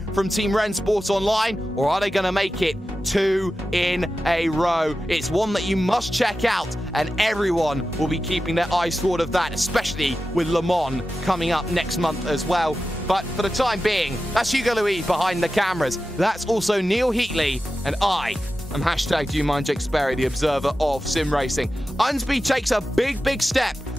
from Team Rennsport Online, or are they going to make it two in a row? It's one that you must check out, and everyone will be keeping their eyes forward of that, especially with Le Mans coming up next month as well. But for the time being, that's Hugo Louis behind the cameras. That's also Neil Heatley, and I am hashtag Do You Mind Jake Sperry, the observer of sim racing. Unspeed takes a big, big step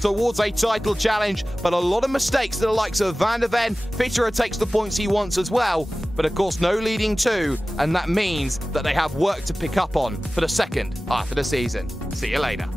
towards a title challenge, but a lot of mistakes to the likes of Van der Ven. Fitterer takes the points he wants as well, but of course, no leading two, and that means that they have work to pick up on for the second half of the season. See you later.